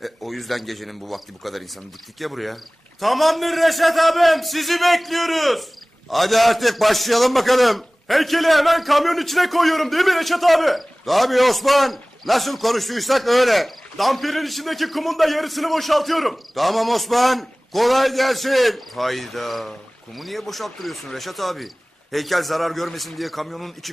E, o yüzden gecenin bu vakti bu kadar insanı diktik ya buraya. Tamamdır Reşat abim sizi bekliyoruz. Hadi artık başlayalım bakalım. Heykeli hemen kamyon içine koyuyorum değil mi Reşat abi? Tabii Osman. Nasıl konuştuysak öyle. Dampirin içindeki kumun da yarısını boşaltıyorum. Tamam Osman. Kolay gelsin. Hayda. Kumu niye boşalttırıyorsun Reşat abi? Heykel zarar görmesin diye kamyonun içi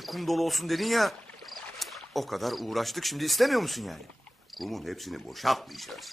kum dolu olsun dedin ya. O kadar uğraştık şimdi istemiyor musun yani? Kumun hepsini boşaltmayacağız.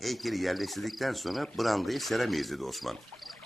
Heykeli yerleştirdikten sonra brandayı seremeyiz dedi Osman.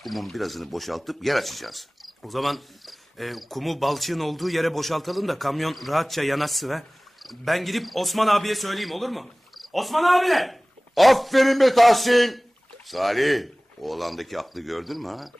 Kumun birazını boşaltıp yer açacağız. O zaman e, kumu balçığın olduğu yere boşaltalım da kamyon rahatça yanaşsın ha. Ben gidip Osman abiye söyleyeyim olur mu? Osman abi! Aferin be Tahsin. Salih, oğlandaki aklı gördün mü ha?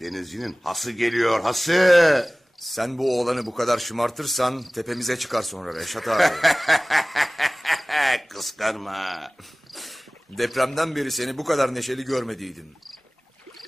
Denizcinin hası geliyor, hası. Sen bu oğlanı bu kadar şımartırsan tepemize çıkar sonra Reşat abi. Kıskanma. Depremden beri seni bu kadar neşeli görmediydim.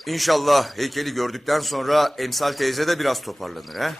İnşallah heykeli gördükten sonra Emsal teyze de biraz toparlanır ha?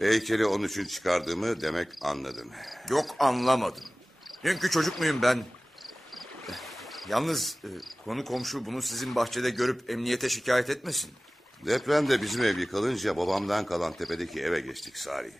Heykeli onun için çıkardığımı demek anladın. Yok anlamadım. Dünkü çocuk muyum ben? Yalnız e, konu komşu bunu sizin bahçede görüp emniyete şikayet etmesin. Depremde bizim ev yıkılınca babamdan kalan tepedeki eve geçtik Salih.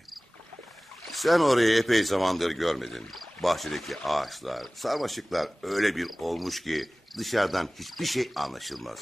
Sen orayı epey zamandır görmedin. Bahçedeki ağaçlar, sarmaşıklar öyle bir olmuş ki dışarıdan hiçbir şey anlaşılmaz.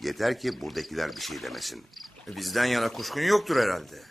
Yeter ki buradakiler bir şey demesin. Bizden yana kuşkun yoktur herhalde.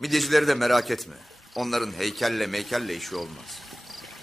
Midyecileri de merak etme. Onların heykelle meykelle işi olmaz.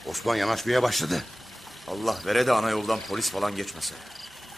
Osman yanaşmaya başladı. Allah vere de ana yoldan polis falan geçmese.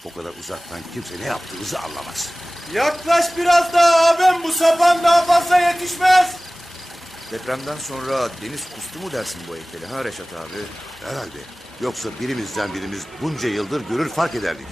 O kadar uzaktan kimse ne yaptığımızı anlamaz. Yaklaş biraz daha abim bu sapan daha fazla yetişmez. Depremden sonra deniz kustu mu dersin bu heykeli ha Reşat abi? Herhalde. Yoksa birimizden birimiz bunca yıldır görür fark ederdik.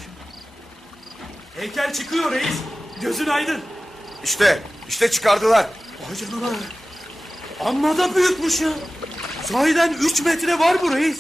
Heykel çıkıyor reis. Gözün aydın. İşte, işte çıkardılar. Vay canına. Amma da büyükmüş ya. Sahiden 3 metre var bu reis.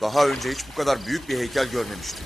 Daha önce hiç bu kadar büyük bir heykel görmemiştim.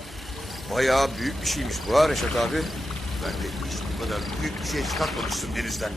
Bayağı büyük bir şeymiş bu ha Reşat abi. Ben de hiç bu kadar büyük bir şey çıkartmamıştım denizden.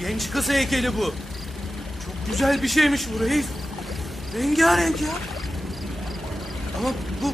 Genç kız heykeli bu. Çok güzel bir şeymiş bu reis. Rengarenk ya. Ama bu...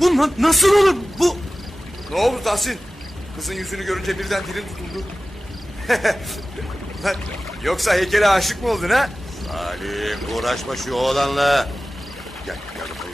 Bu na- nasıl olur? Bu... Ne oldu Tahsin? Kızın yüzünü görünce birden dilin tutuldu. Lan, Yoksa heykele aşık mı oldun ha? Salim uğraşma şu oğlanla. Gel şuna.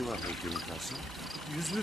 Nesi var heykelin Tahsin? Yüzü...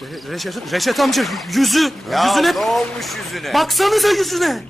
Re- Reşat, Reşat amca yüzü... Ya yüzüne... ne olmuş yüzüne? Baksanıza yüzüne.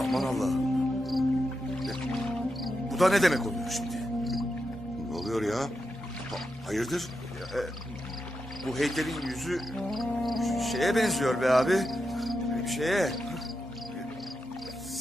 Aman Allah. Bu da ne demek oluyor şimdi? Ne oluyor ya? Ha- hayırdır? Bu heykelin yüzü şeye benziyor be abi. Şeye.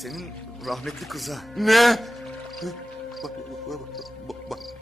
Senin rahmetli kıza. Ne? Bak, bak, bak- bak-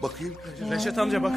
bakayım. Reşat amca bak.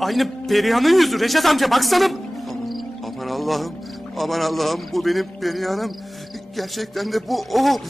A- Aynı Perihan'ın yüzü. Reşat amca baksana. Aman Allah'ım. Aman Allah'ım bu benim Perihan'ım. Gerçekten de bu o.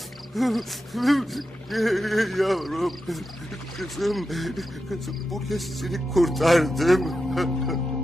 Yavrum. Kızım. Kızım bu kez seni kurtardım.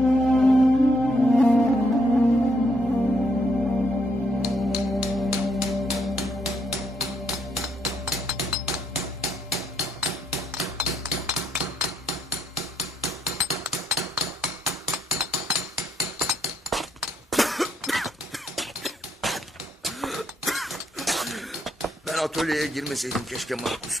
keşke Markus.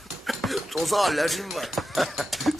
Toza alerjim var.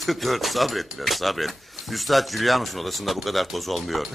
Dur sabret biraz sabret. Üstad Julianus'un odasında bu kadar toz olmuyor.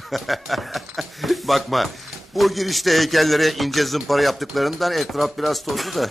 Bakma bu girişte heykellere ince zımpara yaptıklarından etraf biraz tozlu da.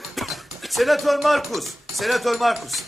Senatör Markus, Senatör Markus.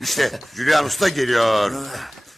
İşte Julianus da geliyor.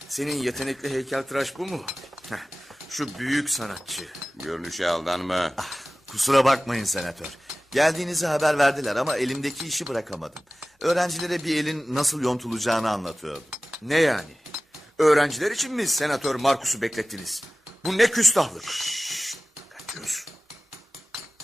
Senin yetenekli heykeltıraş bu mu? Heh, Şu büyük sanatçı. Görünüşe aldanma. Kusura bakmayın senatör. Geldiğinizi haber verdiler ama elimdeki işi bırakamadım. Öğrencilere bir elin nasıl yontulacağını anlatıyordum. Ne yani? Öğrenciler için mi senatör Markus'u beklettiniz? Bu ne küstahlık? Kaçıyoruz.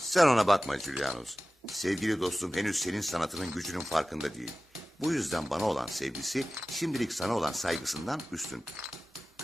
Sen ona bakma Julianus. Sevgili dostum henüz senin sanatının gücünün farkında değil. Bu yüzden bana olan sevgisi şimdilik sana olan saygısından üstün.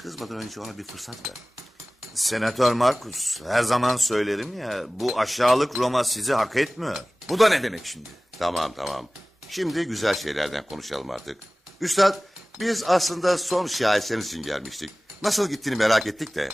Kızmadan önce ona bir fırsat ver. Senatör Markus, her zaman söylerim ya bu aşağılık Roma sizi hak etmiyor. Bu da ne demek şimdi? Tamam tamam. Şimdi güzel şeylerden konuşalım artık. Üstad biz aslında son şaheseniz için gelmiştik. Nasıl gittiğini merak ettik de.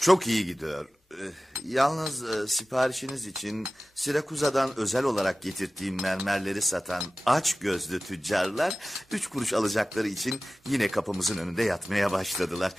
Çok iyi gidiyor. Ee, Yalnız e, siparişiniz için Sirakuza'dan özel olarak getirdiğim mermerleri satan aç gözlü tüccarlar... ...üç kuruş alacakları için yine kapımızın önünde yatmaya başladılar.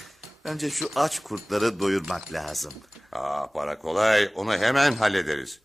Önce şu aç kurtları doyurmak lazım. Aa, para kolay onu hemen hallederiz.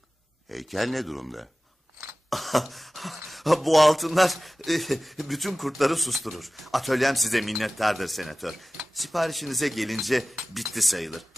Heykel ne durumda? Bu altınlar e, bütün kurtları susturur. Atölyem size minnettardır senatör. Siparişinize gelince bitti sayılır.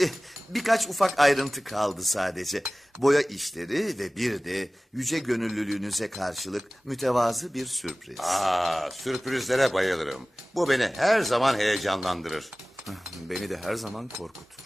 E, Birkaç ufak ayrıntı kaldı sadece. Boya işleri ve bir de yüce gönüllülüğünüze karşılık mütevazı bir sürpriz. Aa, sürprizlere bayılırım. Bu beni her zaman heyecanlandırır. Beni de her zaman korkutur.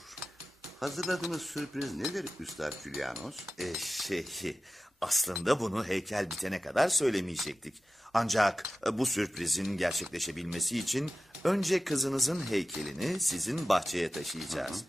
Hazırladığınız sürpriz nedir Üstad Julianos? E, şey, aslında bunu heykel bitene kadar söylemeyecektik. Ancak e, bu sürprizin gerçekleşebilmesi için önce kızınızın heykelini sizin bahçeye taşıyacağız.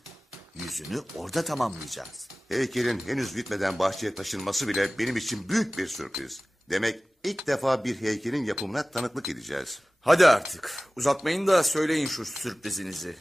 Yüzünü orada tamamlayacağız. Heykelin henüz bitmeden bahçeye taşınması bile benim için büyük bir sürpriz. Demek ilk defa bir heykelin yapımına tanıklık edeceğiz. Hadi artık uzatmayın da söyleyin şu sürprizinizi.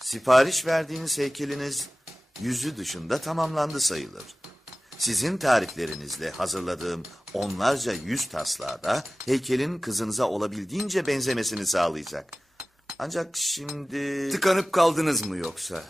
Sipariş verdiğiniz heykeliniz yüzü dışında tamamlandı sayılır. Sizin tariflerinizle hazırladığım onlarca yüz taslağı da heykelin kızınıza olabildiğince benzemesini sağlayacak. Ancak şimdi... Tıkanıp kaldınız mı yoksa?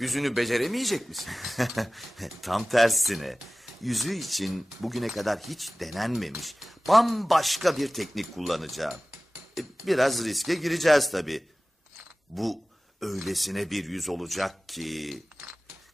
Yüzünü beceremeyecek misin? Tam tersine. Yüzü için bugüne kadar hiç denenmemiş bambaşka bir teknik kullanacağım. E, Biraz riske gireceğiz tabii. Bu öylesine bir yüz olacak ki...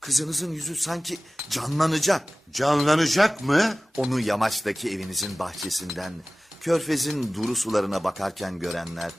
Kızınızın yüzü sanki canlanacak. Canlanacak mı? Onu yamaçtaki evinizin bahçesinden... ...körfezin duru sularına bakarken görenler...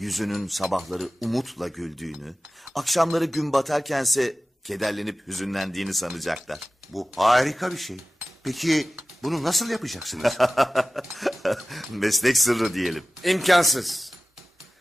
...yüzünün sabahları umutla güldüğünü... ...akşamları gün batarkense kederlenip hüzünlendiğini sanacaklar. Bu harika bir şey. Peki bunu nasıl yapacaksınız? Meslek sırrı diyelim. İmkansız.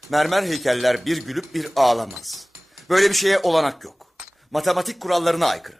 Mermer heykeller bir gülüp bir ağlamaz. Böyle bir şeye olanak yok. Matematik kurallarına aykırı.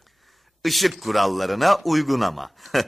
Işık kurallarına uygun ama.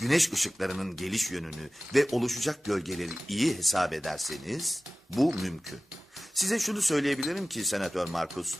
Güneş ışıklarının geliş yönünü ve oluşacak gölgeleri iyi hesap ederseniz bu mümkün. Size şunu söyleyebilirim ki Senatör Markus.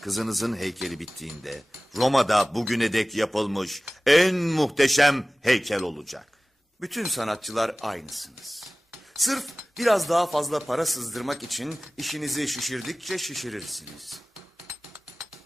Kızınızın heykeli bittiğinde Roma'da bugüne dek yapılmış en muhteşem heykel olacak. Bütün sanatçılar aynısınız. Sırf biraz daha fazla para sızdırmak için işinizi şişirdikçe şişirirsiniz.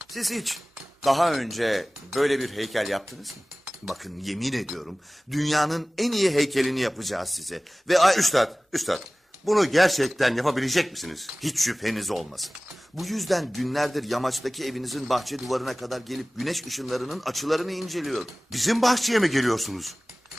Siz hiç daha önce böyle bir heykel yaptınız mı? Bakın yemin ediyorum dünyanın en iyi heykelini yapacağız size. Ve ay- üstad, üstad bunu gerçekten yapabilecek misiniz? Hiç şüpheniz olmasın. Bu yüzden günlerdir yamaçtaki evinizin bahçe duvarına kadar gelip güneş ışınlarının açılarını inceliyorum. Bizim bahçeye mi geliyorsunuz?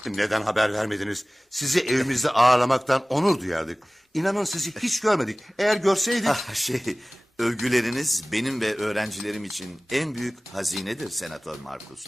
Neden haber vermediniz? Sizi evimizde ağırlamaktan onur duyardık. İnanın sizi hiç görmedik. Eğer görseydik... Ah, şey, övgüleriniz benim ve öğrencilerim için en büyük hazinedir Senatör Markus.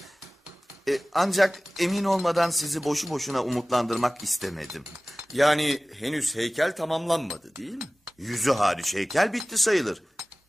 E, ancak emin olmadan sizi boşu boşuna umutlandırmak istemedim. Yani henüz heykel tamamlanmadı değil mi? Yüzü hariç heykel bitti sayılır.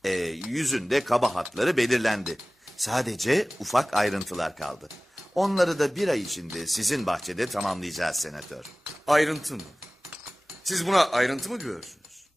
E, yüzünde kaba hatları belirlendi. Sadece ufak ayrıntılar kaldı. Onları da bir ay içinde sizin bahçede tamamlayacağız senatör. Ayrıntı mı? Siz buna ayrıntı mı diyorsunuz?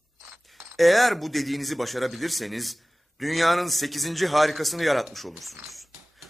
Eğer bu dediğinizi başarabilirseniz dünyanın sekizinci harikasını yaratmış olursunuz.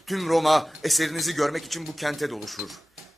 Tüm Roma eserinizi görmek için bu kente doluşur.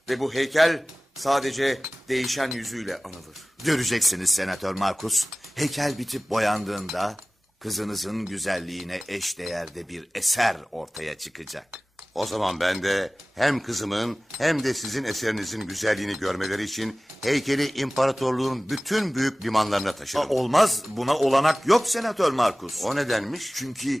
Ve bu heykel Sadece değişen yüzüyle anılır. Göreceksiniz Senatör Markus. Heykel bitip boyandığında kızınızın güzelliğine eş değerde bir eser ortaya çıkacak. O zaman ben de hem kızımın hem de sizin eserinizin güzelliğini görmeleri için heykeli imparatorluğun bütün büyük limanlarına taşırım. Olmaz buna olanak yok Senatör Markus. O nedenmiş? Çünkü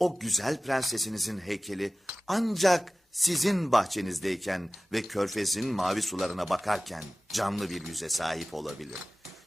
o güzel prensesinizin heykeli ancak sizin bahçenizdeyken ve körfezin mavi sularına bakarken canlı bir yüze sahip olabilir.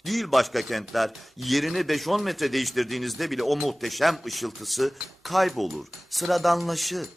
Değil başka kentler yerini 5-10 metre değiştirdiğinizde bile o muhteşem ışıltısı kaybolur, sıradanlaşır.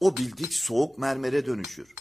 O bildik soğuk mermere dönüşür.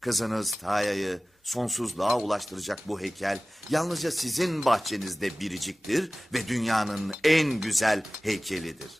Kızınız Taya'yı sonsuzluğa ulaştıracak bu heykel yalnızca sizin bahçenizde biriciktir ve dünyanın en güzel heykelidir.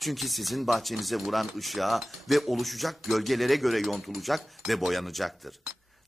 Çünkü sizin bahçenize vuran ışığa ve oluşacak gölgelere göre yontulacak ve boyanacaktır.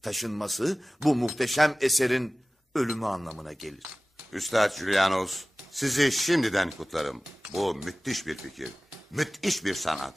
Taşınması bu muhteşem eserin ölümü anlamına gelir. Üstad Julianos, sizi şimdiden kutlarım. Bu müthiş bir fikir. Müthiş bir sanat.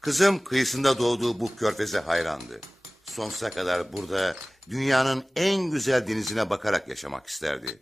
Kızım kıyısında doğduğu bu körfeze hayrandı. Sonsuza kadar burada dünyanın en güzel denizine bakarak yaşamak isterdi.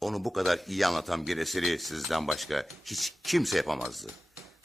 Onu bu kadar iyi anlatan bir eseri sizden başka hiç kimse yapamazdı.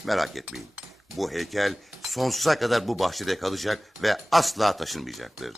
Merak etmeyin. Bu heykel sonsuza kadar bu bahçede kalacak ve asla taşınmayacaktır.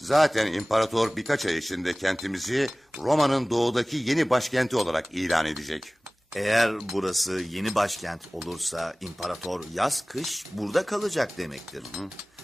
Zaten imparator birkaç ay içinde kentimizi Roma'nın doğudaki yeni başkenti olarak ilan edecek. Eğer burası yeni başkent olursa imparator yaz kış burada kalacak demektir.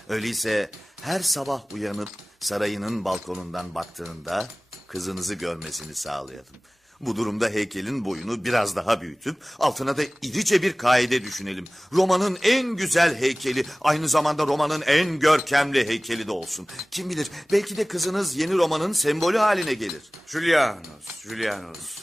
Öyleyse her sabah uyanıp sarayının balkonundan baktığında kızınızı görmesini sağlayalım. Bu durumda heykelin boyunu biraz daha büyütüp altına da irice bir kaide düşünelim. Roma'nın en güzel heykeli aynı zamanda Roma'nın en görkemli heykeli de olsun. Kim bilir belki de kızınız yeni Roma'nın sembolü haline gelir. Julianos, Julianos.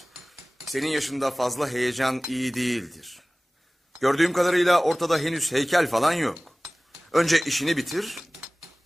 Senin yaşında fazla heyecan iyi değildir. Gördüğüm kadarıyla ortada henüz heykel falan yok. Önce işini bitir,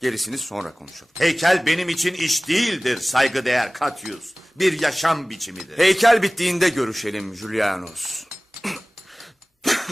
gerisini sonra konuşalım. Heykel benim için iş değildir saygıdeğer Katyus. Bir yaşam biçimidir. Heykel bittiğinde görüşelim Julianos.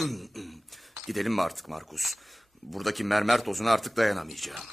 Gidelim mi artık Markus? Buradaki mermer tozuna artık dayanamayacağım.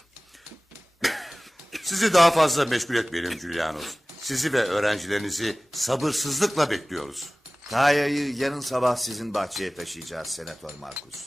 Sizi daha fazla meşgul etmeyelim Julianos. Sizi ve öğrencilerinizi sabırsızlıkla bekliyoruz. Taya'yı yarın sabah sizin bahçeye taşıyacağız Senatör Markus.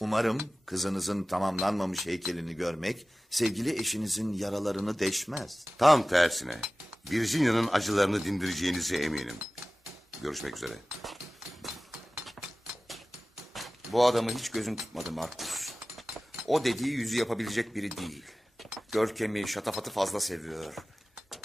Umarım kızınızın tamamlanmamış heykelini görmek sevgili eşinizin yaralarını deşmez. Tam tersine. Virginia'nın acılarını dindireceğinize eminim. Görüşmek üzere. Bu adamı hiç gözüm tutmadı Markus. O dediği yüzü yapabilecek biri değil. Görkemi, şatafatı fazla seviyor.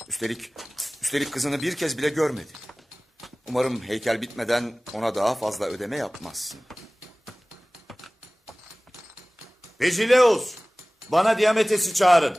Üstelik, üstelik kızını bir kez bile görmedi. Umarım heykel bitmeden ona daha fazla ödeme yapmazsın. Pejileus, bana Diametes'i çağırın.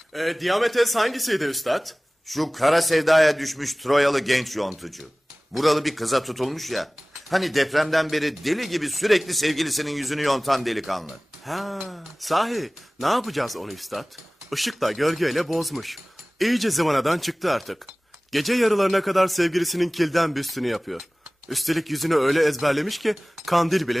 E, Diametes hangisiydi üstad? Şu kara sevdaya düşmüş Troyalı genç yontucu. Buralı bir kıza tutulmuş ya. Hani depremden beri deli gibi sürekli sevgilisinin yüzünü yontan delikanlı. Ha, sahi ne yapacağız onu üstad? Işık da gölgeyle bozmuş. İyice zıvanadan çıktı artık. Gece yarılarına kadar sevgilisinin kilden büstünü yapıyor. Üstelik yüzünü öyle ezberlemiş ki kandil bile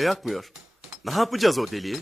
yakmıyor. Ne yapacağız o deliği?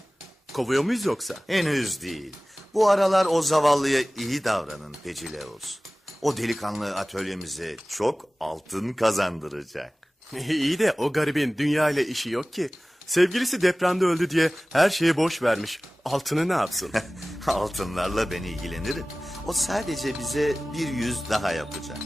Kovuyor muyuz yoksa? Henüz değil. Bu aralar o zavallıya iyi davranın Pecileus. O delikanlı atölyemize çok altın kazandıracak. İyi de o garibin dünya ile işi yok ki. Sevgilisi depremde öldü diye her şeyi boş vermiş. Altını ne yapsın? Altınlarla ben ilgilenirim. O sadece bize bir yüz daha yapacak.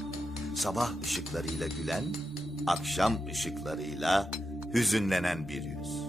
Sabah ışıklarıyla gülen, akşam ışıklarıyla hüzünlenen bir yüz.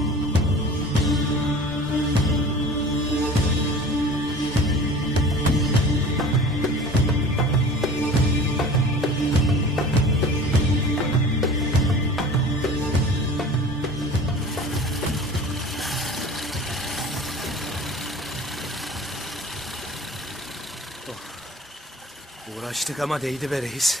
Uğraştık ama değdi be reis.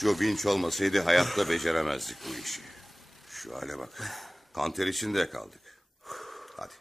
Şu vinç olmasaydı hayatta beceremezdik bu işi. Şu hale bak. Kanter içinde kaldık. Hadi.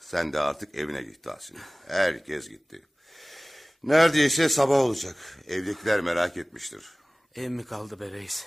Sen de artık evine git Tahsin. Herkes gitti. Neredeyse sabah olacak. Evdekiler merak etmiştir. Ev mi kaldı be reis?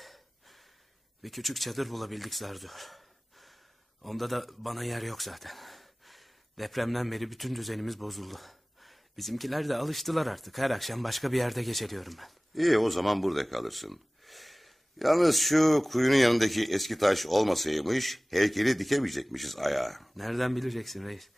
Bir küçük çadır bulabildik Zardor. Onda da bana yer yok zaten. Depremden beri bütün düzenimiz bozuldu. Bizimkiler de alıştılar artık. Her akşam başka bir yerde geçiriyorum ben. İyi o zaman burada kalırsın. Yalnız şu kuyunun yanındaki eski taş olmasaymış heykeli dikemeyecekmişiz ayağa. Nereden bileceksin reis?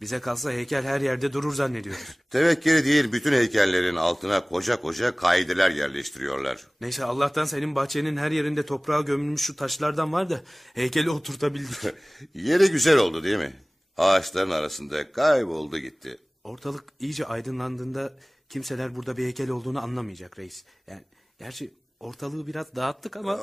Bize kalsa heykel her yerde durur zannediyoruz. Tevekkeli değil bütün heykellerin altına koca koca kaideler yerleştiriyorlar. Neyse Allah'tan senin bahçenin her yerinde toprağa gömülmüş şu taşlardan var da heykeli oturtabildik. Yeri güzel oldu değil mi? Ağaçların arasında kayboldu gitti. Ortalık iyice aydınlandığında kimseler burada bir heykel olduğunu anlamayacak reis. Yani gerçi ortalığı biraz dağıttık ama...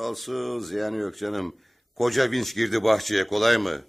Olsun ziyanı yok canım. Koca vinç girdi bahçeye kolay mı?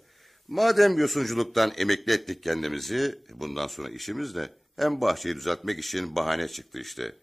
Madem yosunculuktan emekli ettik kendimizi, bundan sonra işimiz ne? Hem bahçeyi düzeltmek için bahane çıktı işte.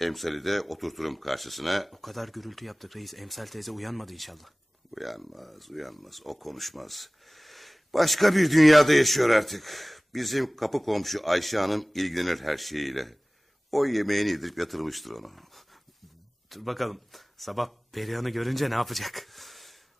Emsali de oturturum karşısına. O kadar gürültü yaptık reis. Emsal teyze uyanmadı inşallah. Uyanmaz, uyanmaz. O konuşmaz. Başka bir dünyada yaşıyor artık. Bizim kapı komşu Ayşe Hanım ilgilenir her şeyiyle. O yemeğini yedirip yatırmıştır onu. Dur bakalım. Sabah Perihan'ı görünce ne yapacak?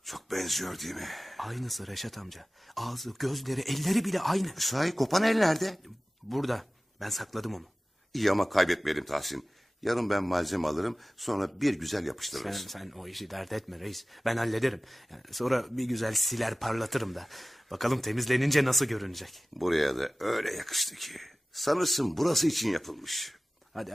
Çok benziyor değil mi? Aynısı Reşat amca. Ağzı, gözleri, elleri bile aynı. Sahi kopan el nerede? Burada. Ben sakladım onu. İyi ama kaybetmeyelim Tahsin. Yarın ben malzeme alırım sonra bir güzel Sen, yapıştırırız. sen o işi dert etme reis. Ben hallederim. Yani sonra bir güzel siler parlatırım da. Bakalım temizlenince nasıl görünecek. Buraya da öyle yakıştı ki. Sanırsın burası için yapılmış. Hadi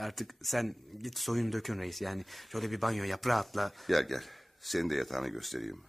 artık sen git soyun dökün reis. Yani şöyle bir banyo yap rahatla. Gel gel. Senin de yatağını göstereyim.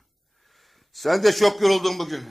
Sen de çok yoruldun bugün.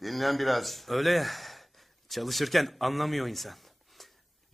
Dinlen biraz. Öyle ya. Çalışırken anlamıyor insan.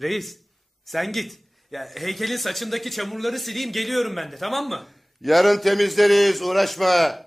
Reis sen git. Ya heykelin saçındaki çamurları sileyim geliyorum ben de tamam mı? Yarın temizleriz uğraşma.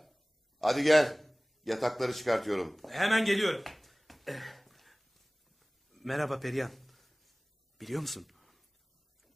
Hadi gel. Yatakları çıkartıyorum. Hemen geliyorum. Eh, Merhaba Perihan. Biliyor musun?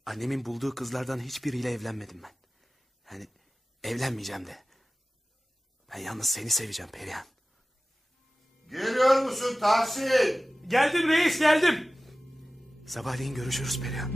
Annemin bulduğu kızlardan hiçbiriyle evlenmedim ben. Yani evlenmeyeceğim de. Ben yalnız seni seveceğim Perihan. Geliyor musun Tahsin? Geldim reis geldim. Sabahleyin görüşürüz Perihan.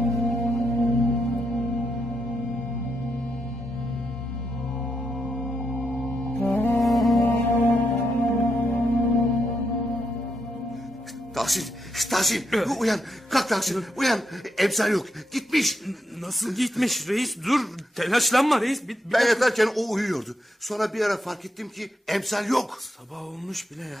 Tahsin, Tahsin uyan. Kalk Tahsin uyan. Emsal yok. Gitmiş. Nasıl gitmiş reis? Dur telaşlanma reis. Bir, bir Ben yatarken o uyuyordu. Sonra bir ara fark ettim ki emsal yok. Sabah olmuş bile ya.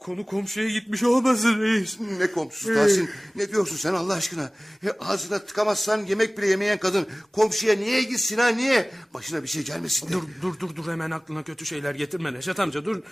Konu komşuya gitmiş olmasın reis. Ne komşusu Tahsin? Ne diyorsun sen Allah aşkına? E, ağzına tıkamazsan yemek bile yemeyen kadın komşuya niye gitsin ha niye? Başına bir şey gelmesin de. Dur dur dur dur hemen aklına kötü şeyler getirme Neşet amca dur.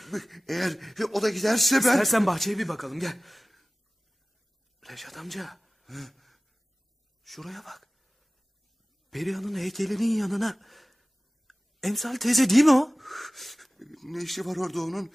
Eğer e, o da giderse ben... İstersen bahçeye bir bakalım gel. Reşat amca. Şuraya bak. Perihan'ın heykelinin yanına. Emsal teyze değil mi o? Ne işi var orada onun?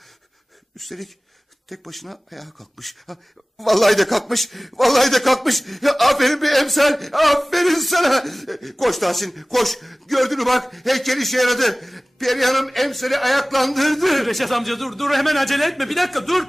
Üstelik tek başına ayağa kalkmış. Ha, Vallahi de kalkmış. Vallahi de kalkmış. Ya, aferin bir emsal. Aferin sana. Koş Tahsin koş. Gördün mü bak heykel işe yaradı. Perihan'ım emsali ayaklandırdı. Reşat amca dur dur hemen acele etme bir dakika dur.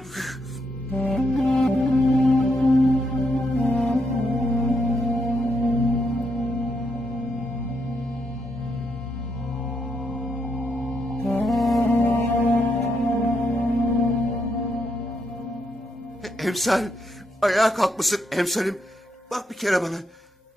Emsal ayağa kalkmışsın emsalim. Bak bir kere bana.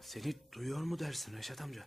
Seni duyuyor mu dersin Reşat amca?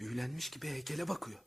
Büyülenmiş gibi heykele bakıyor.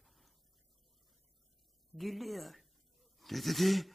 Gülüyor. Ne dedi?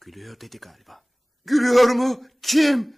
Gülüyor dedi galiba. Gülüyor mu? Kim?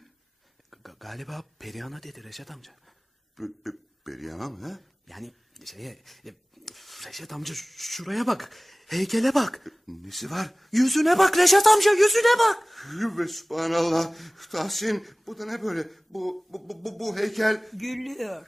Ga- galiba Perihan'a dedi Reşat amca. P- P- Perihan'a mı? ha? Yani şeye... e, Reşat amca şuraya bak. Heykele bak. Nesi var? Yüzüne bak Reşat amca yüzüne bak. Ve subhanallah. Tahsin bu da ne böyle? Bu, bu, bu, bu, bu heykel Gülüyor.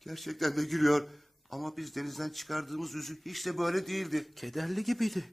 gerçekten de gülüyor. Ama biz denizden çıkardığımız yüzü hiç de böyle değildi. Kederli gibiydi.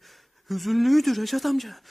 Hüzünlüydü Reşat amca.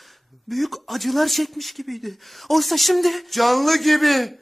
Büyük acılar çekmiş gibiydi. Oysa şimdi Canlı gibi.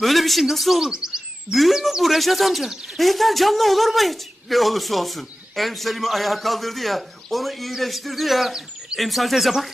böyle bir şey nasıl olur? Büyü mü bu Reşat amca? Heykel canlı olur mu hiç? Ne olursa olsun. Emsalimi ayağa kaldırdı ya. Onu iyileştirdi ya. Emsal teyze bak.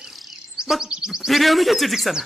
Bak Perihan'ı getirdik sana.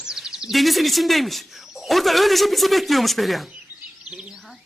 Denizin içindeymiş. Orada öylece bizi bekliyormuş Perihan. Perihan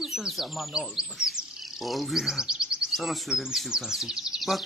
uzun zaman olmuş. Oldu ya. Sana söylemiştim Tahsin. Bak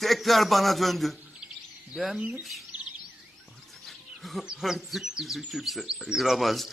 tekrar bana döndü. Dönmüş. Artık bizi kimse ayıramaz.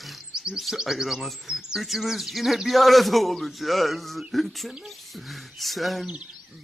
Kimse ayıramaz. Üçümüz yine bir arada olacağız. Üçümüz? Sen,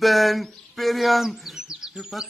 ben, Perihan. E Bak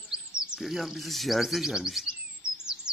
Perihan bizi ziyarete gelmiş.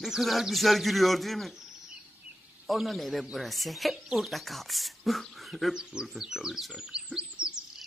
Ne kadar güzel gülüyor değil mi? Onun evi burası. Hep burada kalsın. Hep burada kalacak.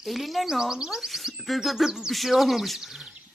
Eline ne olmuş? Bir, bir, bir- bir şey olmamış.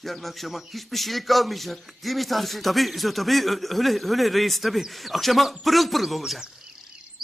Yarın akşama hiçbir şey kalmayacak. Değil mi Tahsin? Tabii tabii öyle öyle reis tabii. Akşama pırıl pırıl olacak.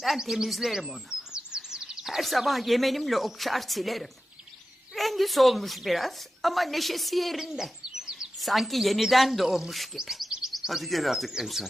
Ben temizlerim onu. Her sabah yemenimle okşar silerim. Rengi solmuş biraz ama neşesi yerinde. Sanki yeniden doğmuş gibi. Hadi gel artık Emsal.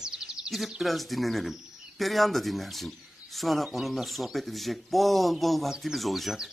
Gidip biraz dinlenelim. Perihan da dinlensin. Sonra onunla sohbet edecek bol bol vaktimiz olacak.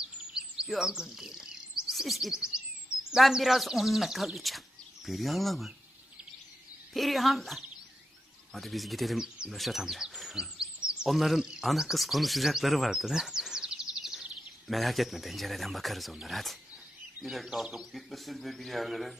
Yorgun değilim. Siz gidin. Ben biraz onunla kalacağım. Perihan'la mı? Perihan'la. Hadi biz gidelim Reşat amca. Onların ana kız konuşacakları vardır ha. Merak etme pencereden bakarız onlara hadi. Yine kalkıp gitmesin mi bir yerlere?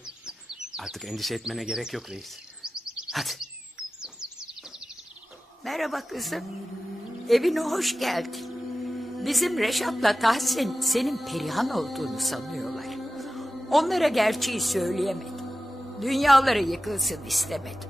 Artık endişe etmene gerek yok reis. Hadi. Merhaba kızım. Evine hoş geldin. Bizim Reşat'la Tahsin senin Perihan olduğunu sanıyorlar. Onlara gerçeği söyleyemedim. Dünyaları yıkılsın istemedim.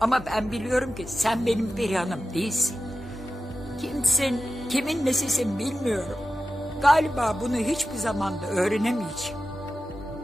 Ama ben biliyorum ki sen benim Perihan'ım değilsin. Kimsin, kimin nesisin bilmiyorum. Galiba bunu hiçbir zaman da öğrenemeyeceğim.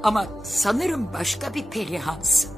Ama sanırım başka bir Perihan'sın.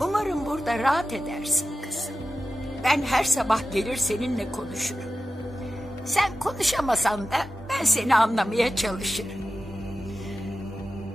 Umarım burada rahat edersin kızım. Ben her sabah gelir seninle konuşurum. Sen konuşamasan da ben seni anlamaya çalışırım.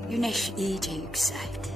Güneş iyice yükseldi.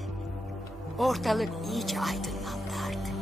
Ortalık iyice aydınlandı artık.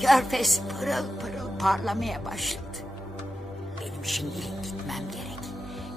Körfez pırıl pırıl parlamaya başladı. Benim şimdilik gitmem gerek.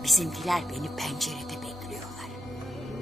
Bizimkiler beni pencerede bekliyorlar.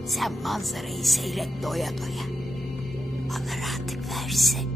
Sen manzarayı seyret doya doya. Allah rahatlık versin.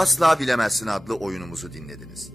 Asla Bilemezsin adlı oyunumuzu dinlediniz.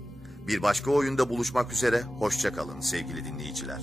Bir başka oyunda buluşmak üzere, hoşça kalın sevgili dinleyiciler.